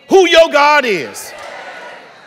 who your God is.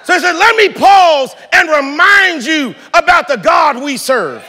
So he said, let me pause and remind you about the God we serve.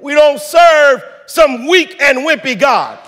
We don't serve some weak and wimpy God.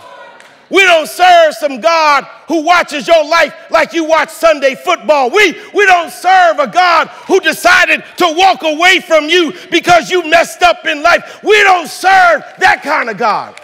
We don't serve some God who watches your life like you watch Sunday football. We, we don't serve a God who decided to walk away from you because you messed up in life. We don't serve that kind of God.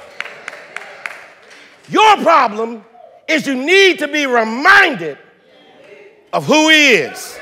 Your problem is you need to be reminded of who He is.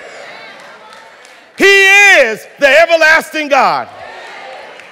He is the everlasting God.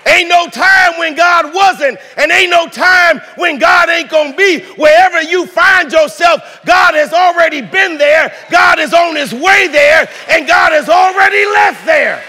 Ain't no time when God wasn't, and ain't no time when God ain't gonna be. Wherever you find yourself, God has already been there, God is on his way there, and God has already left there.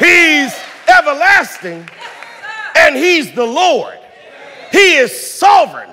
He's everlasting, and He's the Lord. He is sovereign.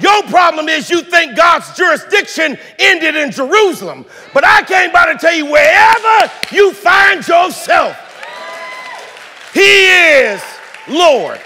Your problem is you think God's jurisdiction ended in Jerusalem. But I came by to tell you wherever you find yourself, He is Lord.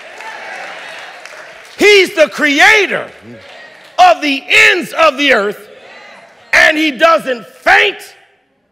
He's the creator of the ends of the earth, and He doesn't faint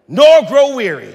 nor grow weary.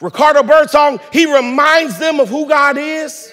Ricardo Birdsong, he reminds them of who God is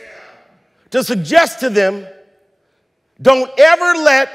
to suggest to them don't ever let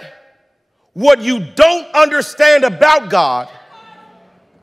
what you don't understand about God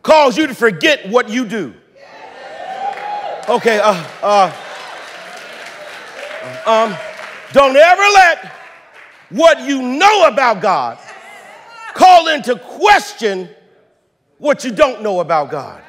cause you to forget what you do. Okay, uh, uh, um, don't ever let what you know about God call into question what you don't know about God.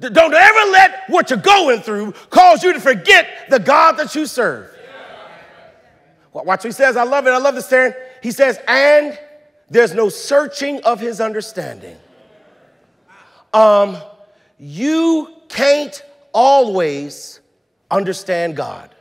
Don't ever let what you're going through cause you to forget the God that you serve. Watch what he says. I love it. I love this, Taryn. He says, and there's no searching of his understanding. Um, you can't always understand God.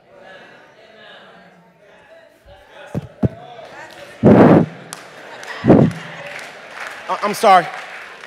I'm sorry.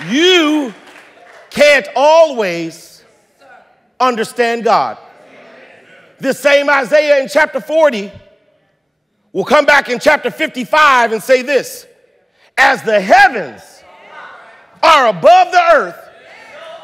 You can't always understand God. This same Isaiah in chapter 40 will come back in chapter 55 and say this As the heavens are above the earth,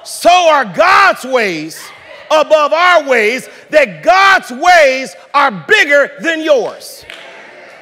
so are God's ways above our ways, that God's ways are bigger than yours.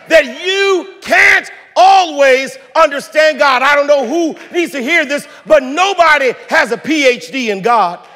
That you can't always understand God. I don't know who needs to hear this, but nobody has a PhD in God.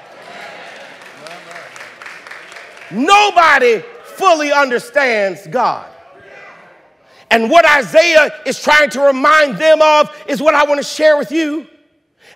Nobody fully understands God. And what Isaiah is trying to remind them of is what I want to share with you.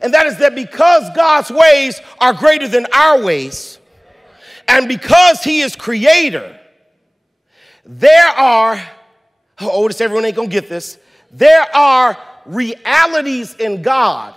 And that is that because God's ways are greater than our ways, and because He is creator, there are, oh, oh this everyone ain't gonna get this, there are realities in God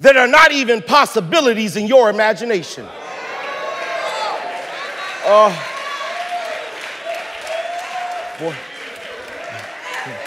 that are not even possibilities in your imagination. Oh, boy.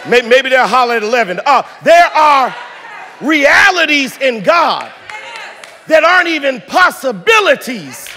Maybe they're holler at 11. Uh, there are realities in God that aren't even possibilities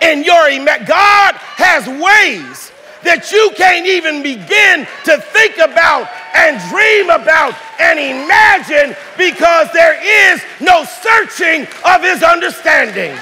in your imagination. God has ways that you can't even begin to think about and dream about and imagine because there is no searching of his understanding.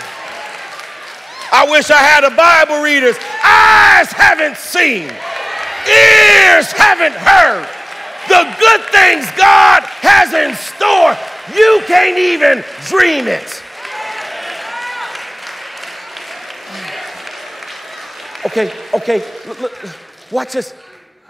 I wish I had a Bible readers. Eyes haven't seen, ears haven't heard the good things God has in store. You can't even dream it. Okay, okay, look, look, watch this.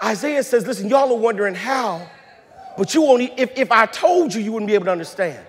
Isaiah says, listen, y'all are wondering how, but you won't, if, if I told you, you wouldn't be able to understand.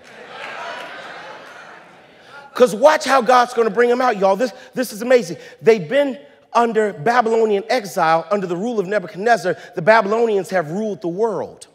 Because watch how God's going to bring them out, y'all. This, this is amazing. They've been under Babylonian exile, under the rule of Nebuchadnezzar, the Babylonians have ruled the world.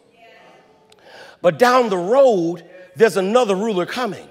But down the road, there's another ruler coming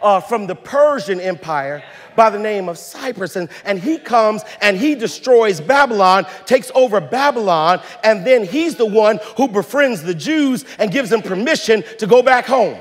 uh, from the Persian Empire by the name of Cyrus. And, and he comes and he destroys Babylon, takes over Babylon, and then he's the one who befriends the Jews and gives them permission to go back home.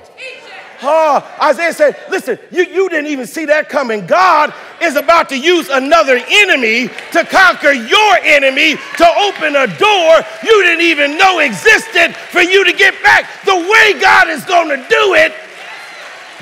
Oh, Isaiah said, listen, you, you didn't even see that coming. God is about to use another enemy to conquer your enemy, to open a door you didn't even know existed for you to get back. The way God is going to do it,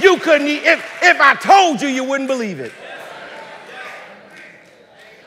you couldn't, if, if I told you, you wouldn't believe it.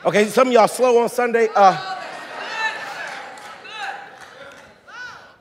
Okay, some of y'all slow on Sunday. Uh,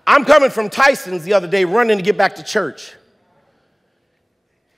I'm coming from Tyson's the other day running to get back to church.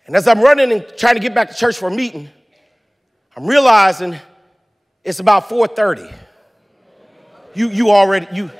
And as I'm running and trying to get back to church for a meeting, I'm realizing it's about 4:30. You you already you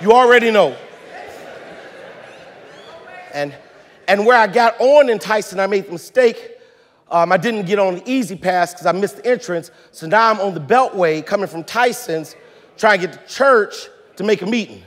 You already know. And and where I got on in Tyson, I made the mistake. Um, I didn't get on the E-ZPass because I missed the entrance. So now I'm on the Beltway coming from Tyson's, trying to get to church to make a meeting.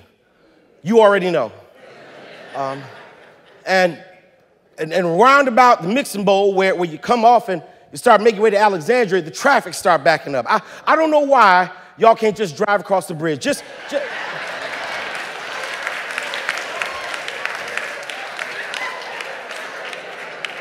You already know. Um, and, and, and round about the mixing bowl where, where you come off and you start making your way to Alexandria, the traffic start backing up. I, I don't know why y'all can't just drive across the bridge. Just, just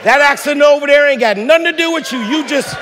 That accident over there ain't got nothing to do with you. You just.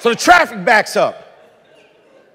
So the traffic backs up.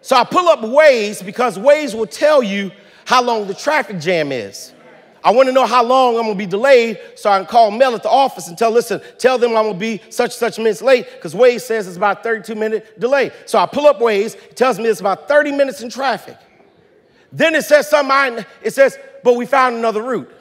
So I pull up Waze because Waze will tell you how long the traffic jam is. I want to know how long I'm gonna be delayed so I can call Mel at the office and tell, listen, tell them I'm gonna be such and such minutes late because Waze says it's about 32 minute delay. So I pull up Waze, it tells me it's about 30 minutes in traffic. Then it says something, it says, but we found another route.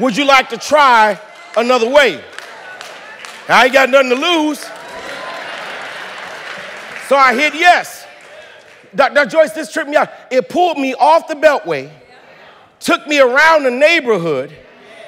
Would you like to try another way? I ain't got nothing to lose. So I hit yes. Dr. Joyce, this tripped me out. It pulled me off the beltway, took me around the neighborhood,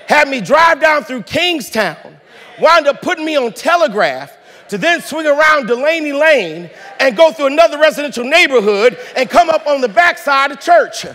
had me drive down through Kingstowne, wound up putting me on Telegraph to then swing around Delaney Lane and go through another residential neighborhood and come up on the backside of church.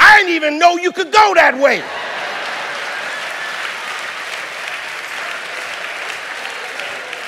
I didn't even know you could go that way.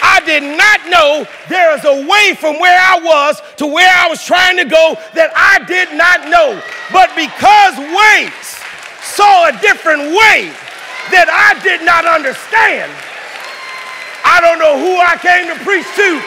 I did not know there is a way from where I was to where I was trying to go that I did not know. But because Waze saw a different way that I did not understand, I don't know who I came to preach to,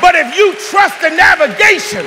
but if you trust the navigation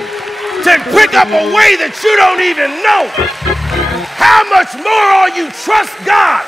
to pick up a way that you don't even know, how much more are you trust God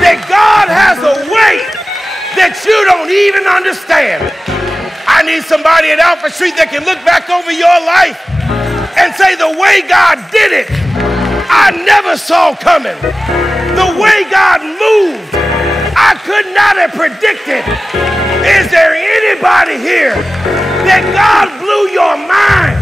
that God has a way that you don't even understand. I need somebody at Alfred Street that can look back over your life and say, the way God did it, I never saw coming. The way God moved, I could not have predicted. Is there anybody here that God blew your mind?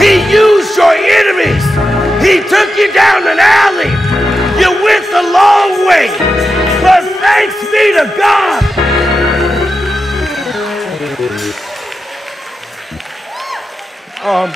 He used your enemies. He took you down an alley. You went the long way. But thanks be to God Um,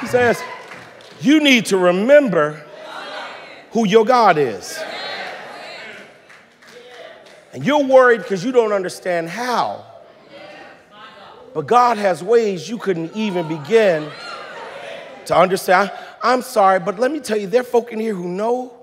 he says, You need to remember who your God is. And you're worried because you don't understand how. But God has ways you couldn't even begin to understand. I'm sorry, but let me tell you, there are folk in here who know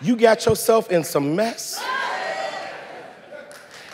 you got yourself in some mess.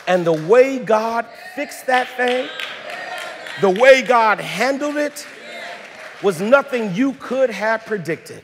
And the way God fixed that thing, the way God handled it was nothing you could have predicted.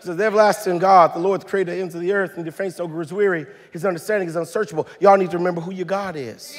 So the everlasting God, the Lord, the creator of the ends of the earth, and the faint over is weary. His understanding is unsearchable. Y'all need to remember who your God is.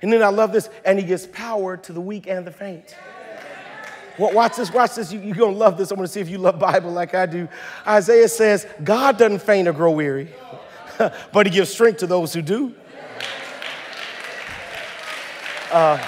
And then I love this, and he gives power to the weak and the faint. Watch this, watch this. You, you're going to love this. I'm going to see if you love Bible like I do. Isaiah says, God doesn't faint or grow weary, but he gives strength to those who do. Uh,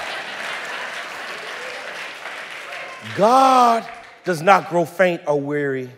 God does not grow faint or weary,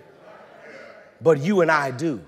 but you and I do.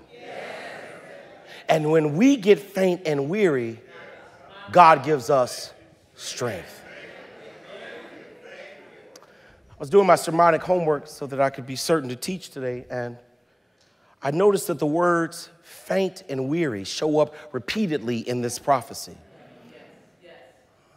And when we get faint and weary, God gives us strength. I was doing my sermonic homework so that I could be certain to teach today, and I noticed that the words faint and weary show up repeatedly in this prophecy.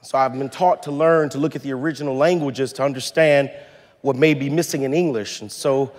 So I've been taught to learn to look at the original languages to understand what may be missing in English. And so,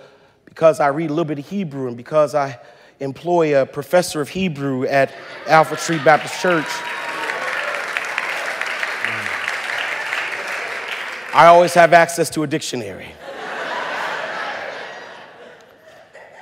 because I read a little bit of Hebrew and because I employ a professor of Hebrew at Alfred Street Baptist Church, I always have access to a dictionary.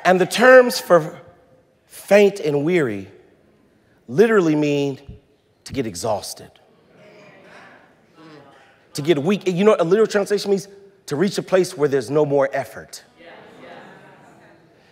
and the terms for faint and weary literally mean to get exhausted to get weak. You know a literal translation means? To reach a place where there's no more effort.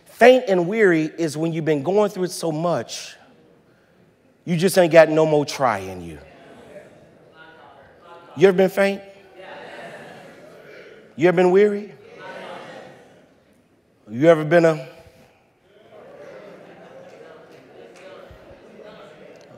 Faint and weary is when you've been going through it so much, you just ain't got no more try in you. You ever been faint? You ever been weary? You ever been a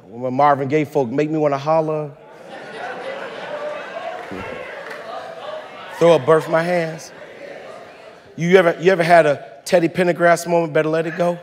when Marvin Gaye folk make me want to holler? Throw a birth my hands. You ever, you ever had a Teddy Pendergrass moment, better let it go?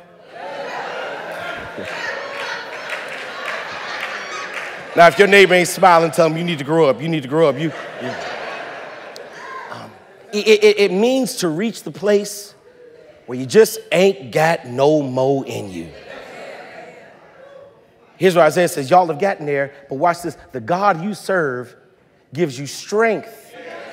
now, if your neighbor ain't smiling, tell him you need to grow up. You need to grow up. You, you. It, it, it means to reach the place where you just ain't got no mo in you. Here's what Isaiah says Y'all have gotten there, but watch this. The God you serve gives you strength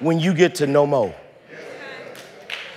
when you get to no mo.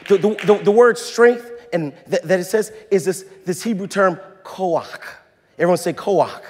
The, the, the, the word strength and th- that it says is this, this Hebrew term koach. Everyone say koach.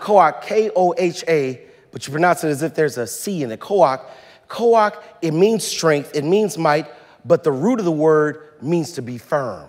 Koach, K O H A, but you pronounce it as if there's a C in it. Koach. Koach, it means strength, it means might, but the root of the word means to be firm.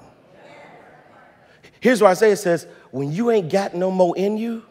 Here's what Isaiah says when you ain't got no more in you,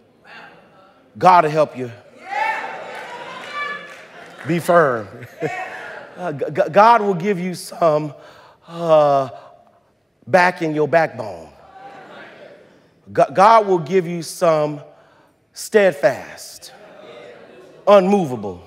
God will help you be firm. uh, God will give you some uh, back in your backbone. God will give you some steadfast, unmovable,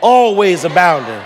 always abounding,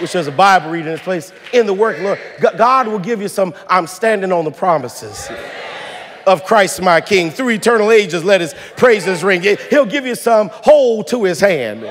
which is a Bible reading in this place, in the work, Lord. God will give you some, I'm standing on the promises of Christ my King. Through eternal ages, let his praises ring. He'll give you some hold to his hand.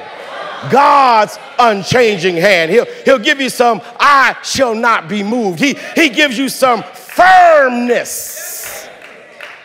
God's unchanging hand. He'll, he'll give you some, I shall not be moved. He, he gives you some firmness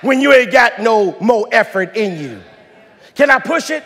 when you ain't got no more effort in you. Can I push it?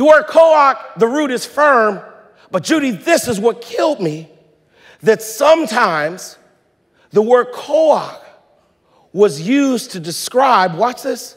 The word koach, the root is firm, but Judy, this is what killed me that sometimes the word koach was used to describe, watch this,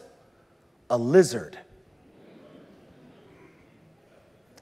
a lizard.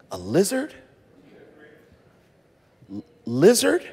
A lizard? L- lizard?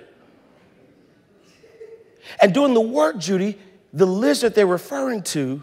And doing the work, Judy, the lizard they're referring to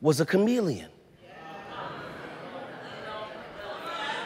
was a chameleon.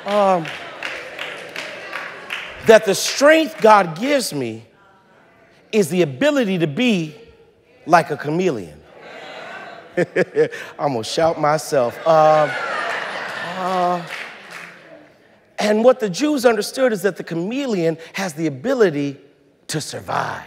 Um, that the strength God gives me is the ability to be like a chameleon. I'm gonna shout myself. Uh, uh, and what the Jews understood is that the chameleon has the ability to survive.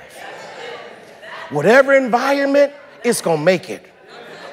Whatever environment, it's gonna make it.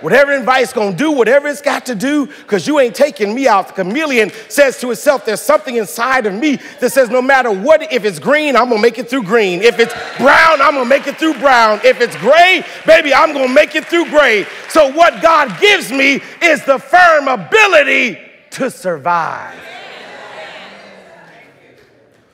Whatever invite's gonna do, whatever it's got to do, because you ain't taking me out. The chameleon says to itself, there's something inside of me that says, no matter what, if it's green, I'm gonna make it through green. If it's brown, I'm gonna make it through brown. If it's gray, baby, I'm gonna make it through gray. So what God gives me is the firm ability to survive.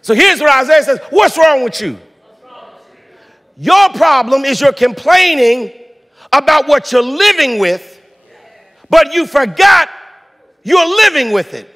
So here's what Isaiah says What's wrong with you? Your problem is you're complaining about what you're living with, but you forgot you're living with it.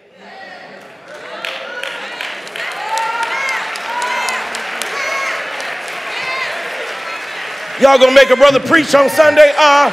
Y'all gonna make a brother preach on Sunday? Uh,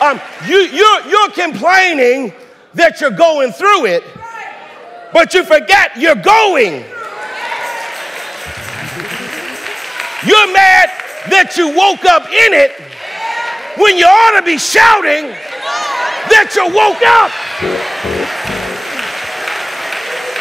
um, you, you're, you're complaining that you're going through it, but you forget you're going you're mad that you woke up in it, when you ought to be shouting that you woke up.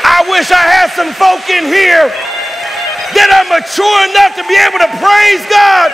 I wish I had some folk in here that are mature enough to be able to praise God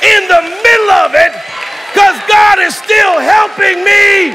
in the middle of it because God is still helping me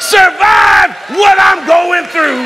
survive what I'm going through.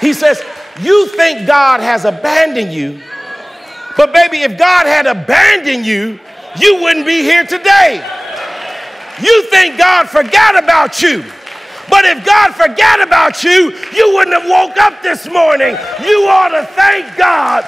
He says, You think God has abandoned you, but baby, if God had abandoned you, you wouldn't be here today. You think God forgot about you. But if God forgot about you, you wouldn't have woke up this morning. You ought to thank God.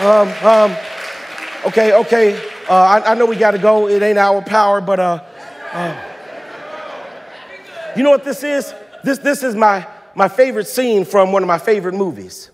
Um, um, okay, okay. Uh, I, I, know we got to go. It ain't our power, but uh, uh, you know what this is? This, this is my, my favorite scene from one of my favorite movies.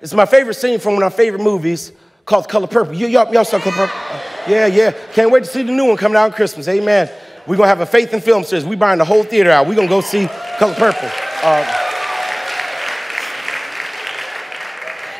It's my favorite scene from one of my favorite movies called Color Purple. You, y'all, y'all saw Color Purple? Uh, yeah, yeah. Can't wait to see the new one coming out on Christmas. Amen. We're going to have a faith in film series. We're buying the whole theater out. We're going to go see Color Purple. Uh,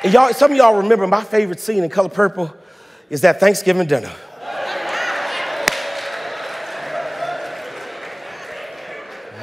and y'all, some of y'all remember my favorite scene in Color Purple is that Thanksgiving dinner.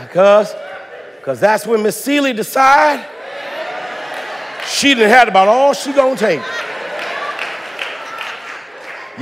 Because because that's when Miss Celie decide she done had about all she gonna take.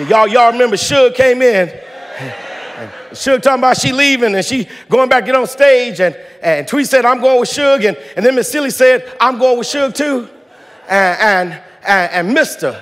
Y'all, y'all remember Shug came in. Shug talking about she leaving and she going back get on stage and, and Tweet said, I'm going with Shug. And, and then Miss Celie said, I'm going with Shug too. And, and, and, and Mr.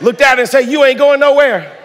looked at her and said, you ain't going nowhere.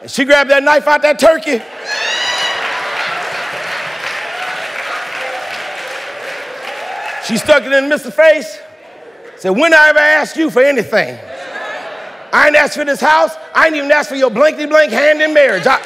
And she grabbed that knife out that turkey. She stuck it in Mr. Face. Said, when I ever asked you for anything? I ain't asked for this house. I ain't even asked for your blankety blank hand in marriage. I,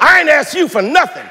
I ain't asked you for nothing.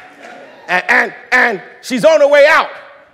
And, and, and she's on her way out.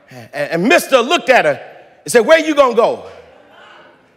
And, and Mr. looked at her and said, Where you gonna go?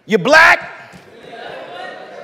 You're black,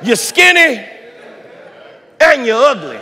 you're skinny, and you're ugly.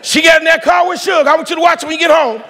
She got in that car with Shug. I want you to watch when you get home.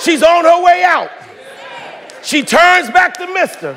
She's on her way out. She turns back to Mister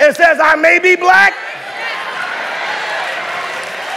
and says, I may be black,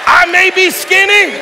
I may be skinny.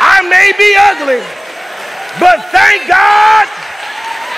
I may be ugly. But thank God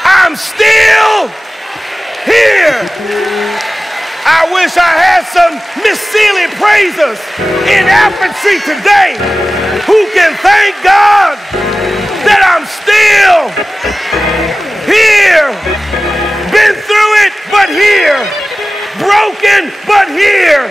I'm still here. I wish I had some Miss Celie praisers in Apathy today who can thank God that I'm still here. Been through it, but here. Broken, but here.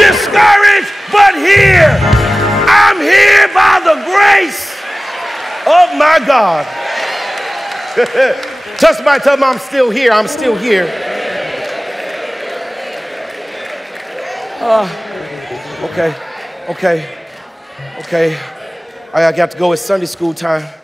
Discouraged, but here. I'm here by the grace of my God. Touch somebody, tell them I'm still here. I'm still here. Uh, okay, okay, okay. I got to go. It's Sunday school time.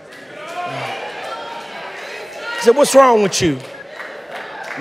I said, What's wrong with you?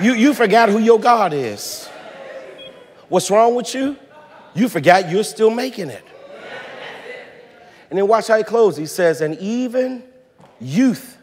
You, you forgot who your God is. What's wrong with you? You forgot you're still making it. And then watch how he closes. He says, and even youth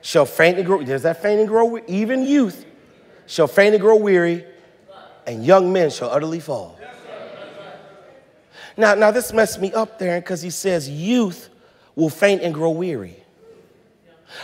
shall faint and grow. There's that faint and grow. Even youth shall faint and grow weary, and young men shall utterly fall. Now, now this messed me up there because he says youth will faint and grow weary.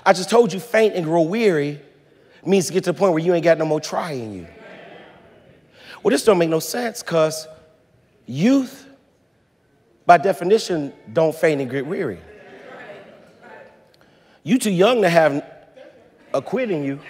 I just told you faint and grow weary means to get to the point where you ain't got no more try in you. Well, this don't make no sense because youth, by definition, don't faint and get weary. You too young to have a quit in you.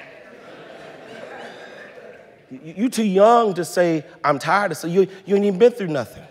You too young to say, I'm tired of so you, you ain't even been through nothing.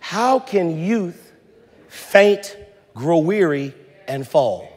How can youth faint, grow weary, and fall?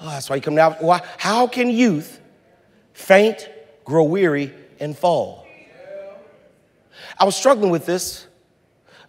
Oh, that's why you come down. Why? How can youth faint, grow weary, and fall? I was struggling with this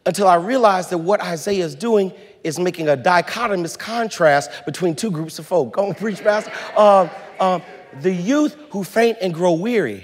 until I realized that what Isaiah is doing is making a dichotomous contrast between two groups of folk. Go and preach, Pastor. Um, um, the youth who faint and grow weary,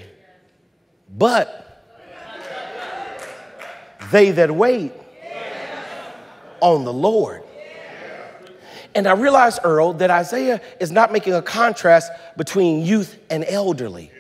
but they that wait on the Lord. And I realized, Earl, that Isaiah is not making a contrast between youth and elderly.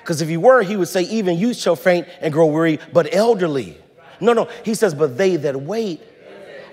Because if he were, he would say, even youth shall faint and grow weary, but elderly. No, no, he says, but they that wait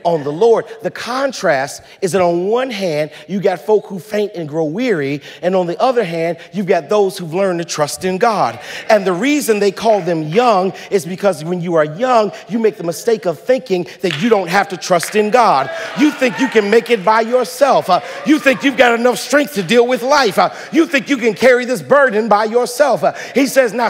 on the Lord. The contrast is that on one hand, you got folk who faint and grow weary, and on the other hand, you've got those who've learned to trust in God. And the reason they call them young is because when you are young, you make the mistake of thinking that you don't have to trust in God. You think you can make it by yourself. Uh, you think you've got enough strength to deal with life. Uh, you think you can carry this burden by yourself. Uh, he says, now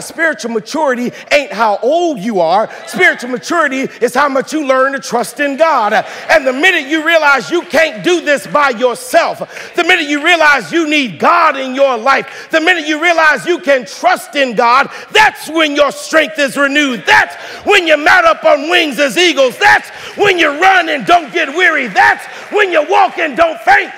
spiritual maturity ain't how old you are. Spiritual maturity is how much you learn to trust in God. And the minute you realize you can't do this by yourself, the minute you realize you need God in your life, the minute you realize you can trust in God, that's when your strength is renewed. That's when you mount up on wings as eagles. That's when you run and don't get weary. That's when you walk and don't faint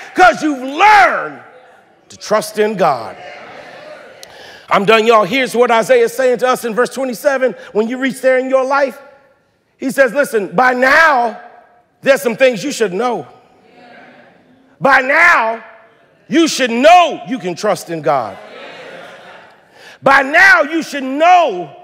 because you've learned to trust in God. I'm done, y'all. Here's what Isaiah is saying to us in verse 27. When you reach there in your life, he says, Listen, by now, there's some things you should know. By now, you should know you can trust in God. By now, you should know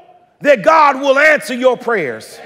that God will answer your prayers.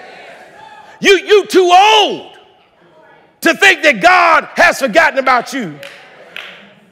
You, you too old to think that God has forgotten about you.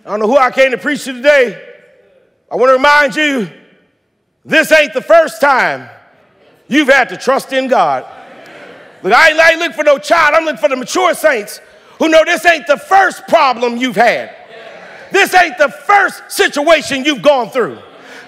I don't know who I came to preach to today. I want to remind you this ain't the first time you've had to trust in God. Look, I ain't, I ain't looking for no child. I'm looking for the mature saints who know this ain't the first problem you've had. This ain't the first situation you've gone through.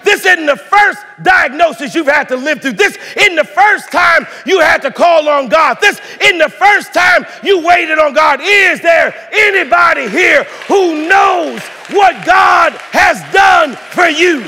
This isn't the first diagnosis you've had to live through. This isn't the first time you had to call on God. This isn't the first time you waited on God. Is there anybody here who knows what God has done for you?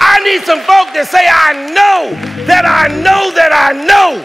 I need some folk to say, I know that I know that I know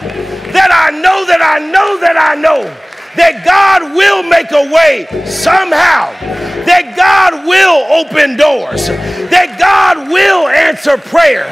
that I know that I know that I know that God will make a way somehow, that God will open doors, that God will answer prayer,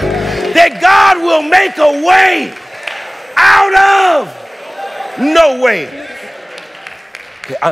that God will make a way out of no way. Okay, I,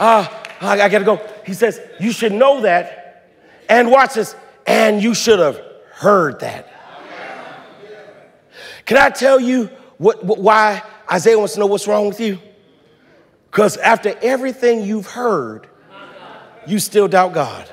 I, I, I gotta go. He says, You should know that. And watch this, and you should have heard that. Can I tell you what, what, why Isaiah wants to know what's wrong with you? Because after everything you've heard, you still doubt God.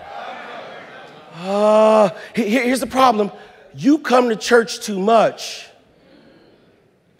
Uh, here's the problem you come to church too much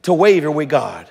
to waver with God.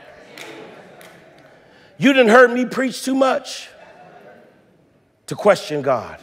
You didn't heard me preach too much to question God.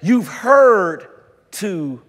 You've heard too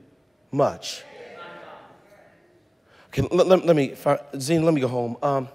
much. Okay, let, let, let me, Zine, let me go home. Um,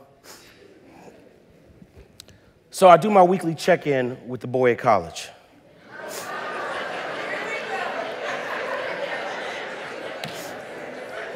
so I do my weekly check in with the boy at college.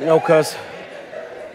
You know, because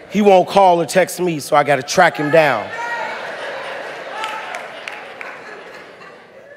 he won't call or text me, so I got to track him down.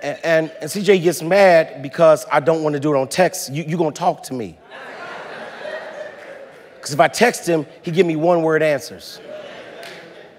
And, and, and, CJ gets mad because I don't want to do it on text. You, you're going to talk to me. Because if I text him, he give me one word answers.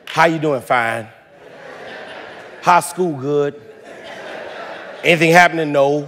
How you doing? Fine. High school good. Anything happening? No.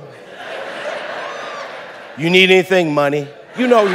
You need anything? Money. You know.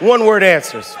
One word answers.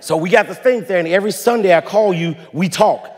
So we got the thing there, and every Sunday I call you, we talk.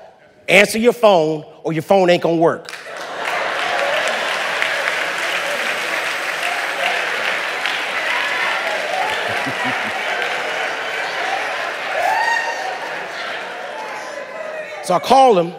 Answer your phone, or your phone ain't gonna work. So I called him.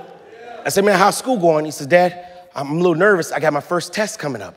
I said, man, how's school going? He says, Dad, I'm a little nervous. I got my first test coming up.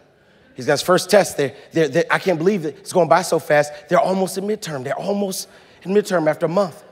He's got his first test there. They're, they're, I can't believe it. It's going by so fast. They're almost in midterm. They're almost in midterm after a month.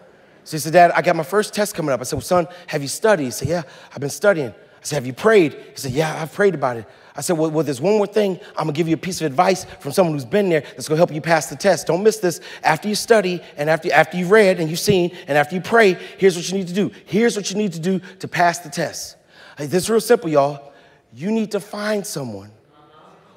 So he said, Dad, I got my first test coming up. I said, well, son, have you studied? He said, yeah, I've been studying. I said, have you prayed? He said, yeah, I've prayed about it. I said, well, well, there's one more thing. I'm gonna give you a piece of advice from someone who's been there that's gonna help you pass the test. Don't miss this. After you study and after, after you've read and you've seen and after you pray, here's what you need to do. Here's what you need to do to pass the test. Hey, this is real simple, y'all. You need to find someone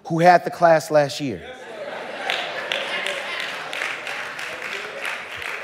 who had the class last year.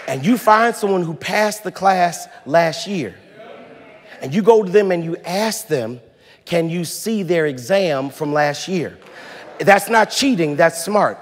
and you find someone who passed the class last year, and you go to them and you ask them, Can you see their exam from last year? That's not cheating, that's smart.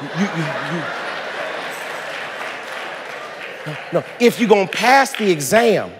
You, you, you, no, if you're gonna pass the exam,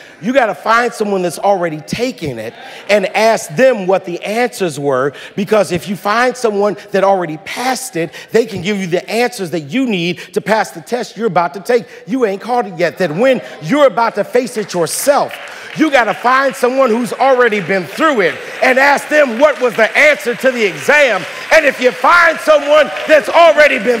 you got to find someone that's already taken it and ask them what the answers were. Because if you find someone that already passed it, they can give you the answers that you need to pass the test you're about to take. You ain't caught it yet. That when you're about to face it yourself, you got to find someone who's already been through it and ask them what was the answer to the exam. And if you find someone that's already been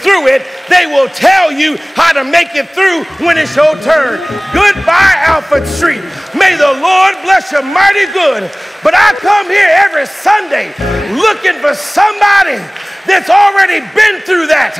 through it, they will tell you how to make it through when it's your turn. Goodbye, Alfred Street. May the Lord bless you mighty good. But I come here every Sunday looking for somebody that's already been through that,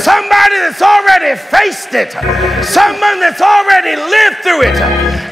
somebody that's already faced it, someone that's already lived through it.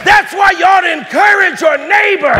That's why you ought to encourage your neighbor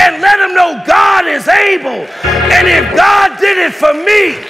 and let them know God is able. And if God did it for me,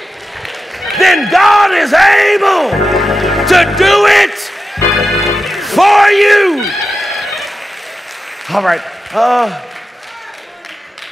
then God is able to do it for you. All right. Uh,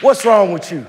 what's wrong with you?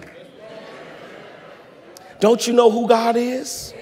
Don't you know who God is?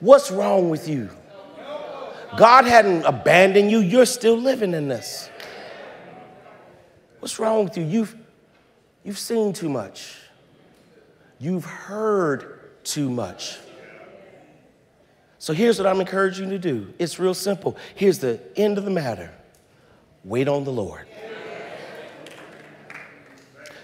What's wrong with you? God hadn't abandoned you. You're still living in this. What's wrong with you? You've, you've seen too much. You've heard too much. So here's what I'm encouraging you to do. It's real simple. Here's the end of the matter. Wait on the Lord.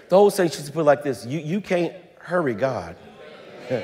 The saints used to put it like this you, you can't hurry God. you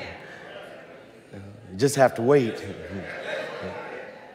just have to wait.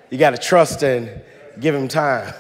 You got to trust and give him time.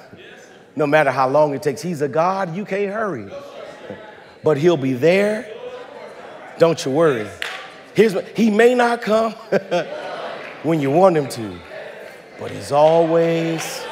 No matter how long it takes. He's a God, you can't hurry. But he'll be there. Don't you worry. Here's what, he may not come when you want him to, but he's always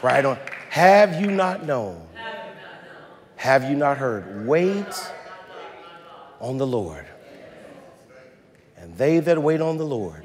right on. Have you not known? Have you not heard? Wait on the Lord. And they that wait on the Lord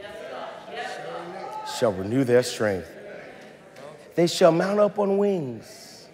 shall renew their strength. They shall mount up on wings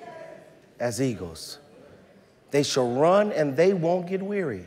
as eagles. They shall run and they won't get weary.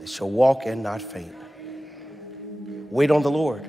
They shall walk and not faint. Wait on the Lord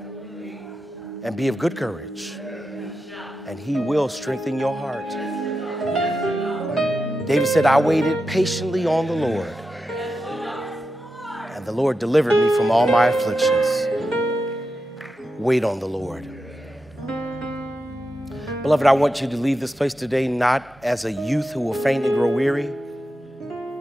and be of good courage, and he will strengthen your heart. David said, I waited patiently on the Lord, and the Lord delivered me from all my afflictions. Wait on the Lord. Beloved, I want you to leave this place today not as a youth who will faint and grow weary,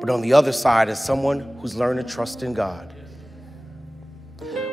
but on the other side as someone who's learned to trust in God.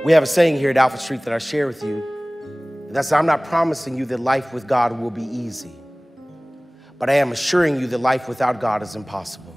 We have a saying here at Alfred Street that I share with you. That's I'm not promising you that life with God will be easy, but I am assuring you that life without God is impossible.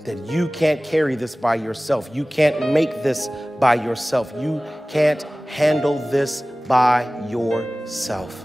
That you can't carry this by yourself. You can't make this by yourself. You can't handle this by yourself.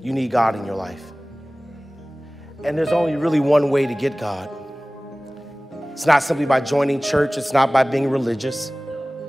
You need God in your life. And there's only really one way to get God. It's not simply by joining church, it's not by being religious,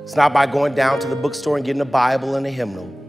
it's not by going down to the bookstore and getting a Bible and a hymnal.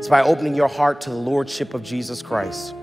It's by opening your heart to the Lordship of Jesus Christ.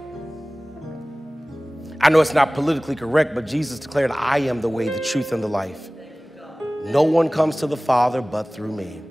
I know it's not politically correct, but Jesus declared, I am the way, the truth, and the life. No one comes to the Father but through me.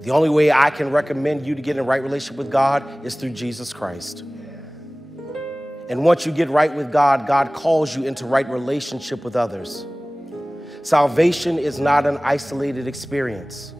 The only way I can recommend you to get in right relationship with God is through Jesus Christ. And once you get right with God, God calls you into right relationship with others. Salvation is not an isolated experience.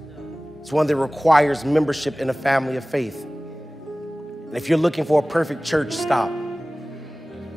It's one that requires membership in a family of faith. And if you're looking for a perfect church, stop,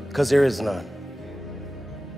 because there is none.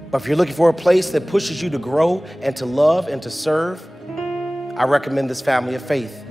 But if you're looking for a place that pushes you to grow and to love and to serve, I recommend this family of faith.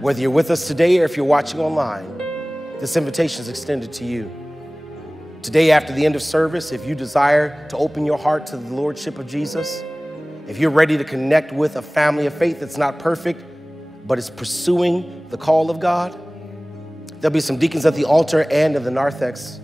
Whether you're with us today or if you're watching online, this invitation is extended to you. Today, after the end of service, if you desire to open your heart to the Lordship of Jesus, if you're ready to connect with a family of faith that's not perfect, but is pursuing the call of God, there'll be some deacons at the altar and in the narthex.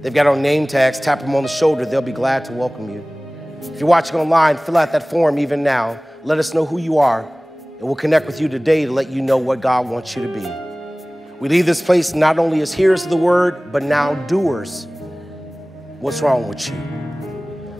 They've got our name tags, tap them on the shoulder, they'll be glad to welcome you. If you're watching online, fill out that form even now. Let us know who you are and we'll connect with you today to let you know what God wants you to be. We leave this place not only as hearers of the word, but now doers. What's wrong with you?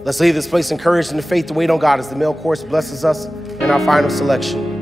Let's leave this place encouraged in the faith to wait on God as the male chorus blesses us in our final selection.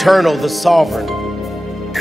Eternal, the Sovereign,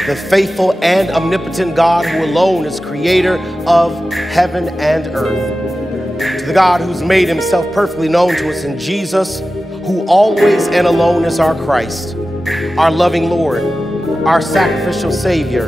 the faithful and omnipotent God who alone is creator of heaven and earth, to the God who's made himself perfectly known to us in Jesus, who always and alone is our Christ, our loving Lord, our sacrificial Savior,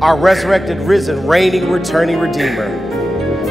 our resurrected, risen, reigning, returning Redeemer,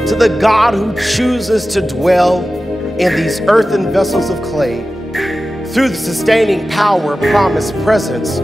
to the God who chooses to dwell in these earthen vessels of clay through the sustaining power, promise, presence,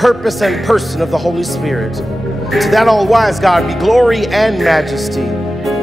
purpose, and person of the Holy Spirit. To that all wise God be glory and majesty,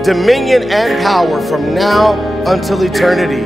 dominion and power from now until eternity.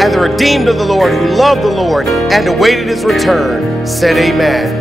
And the redeemed of the Lord who loved the Lord and awaited his return said, Amen.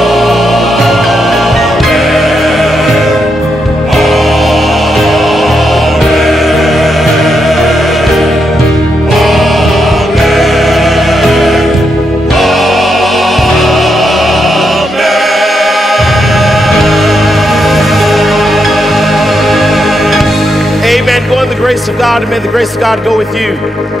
Of God, and may the grace of God go with you.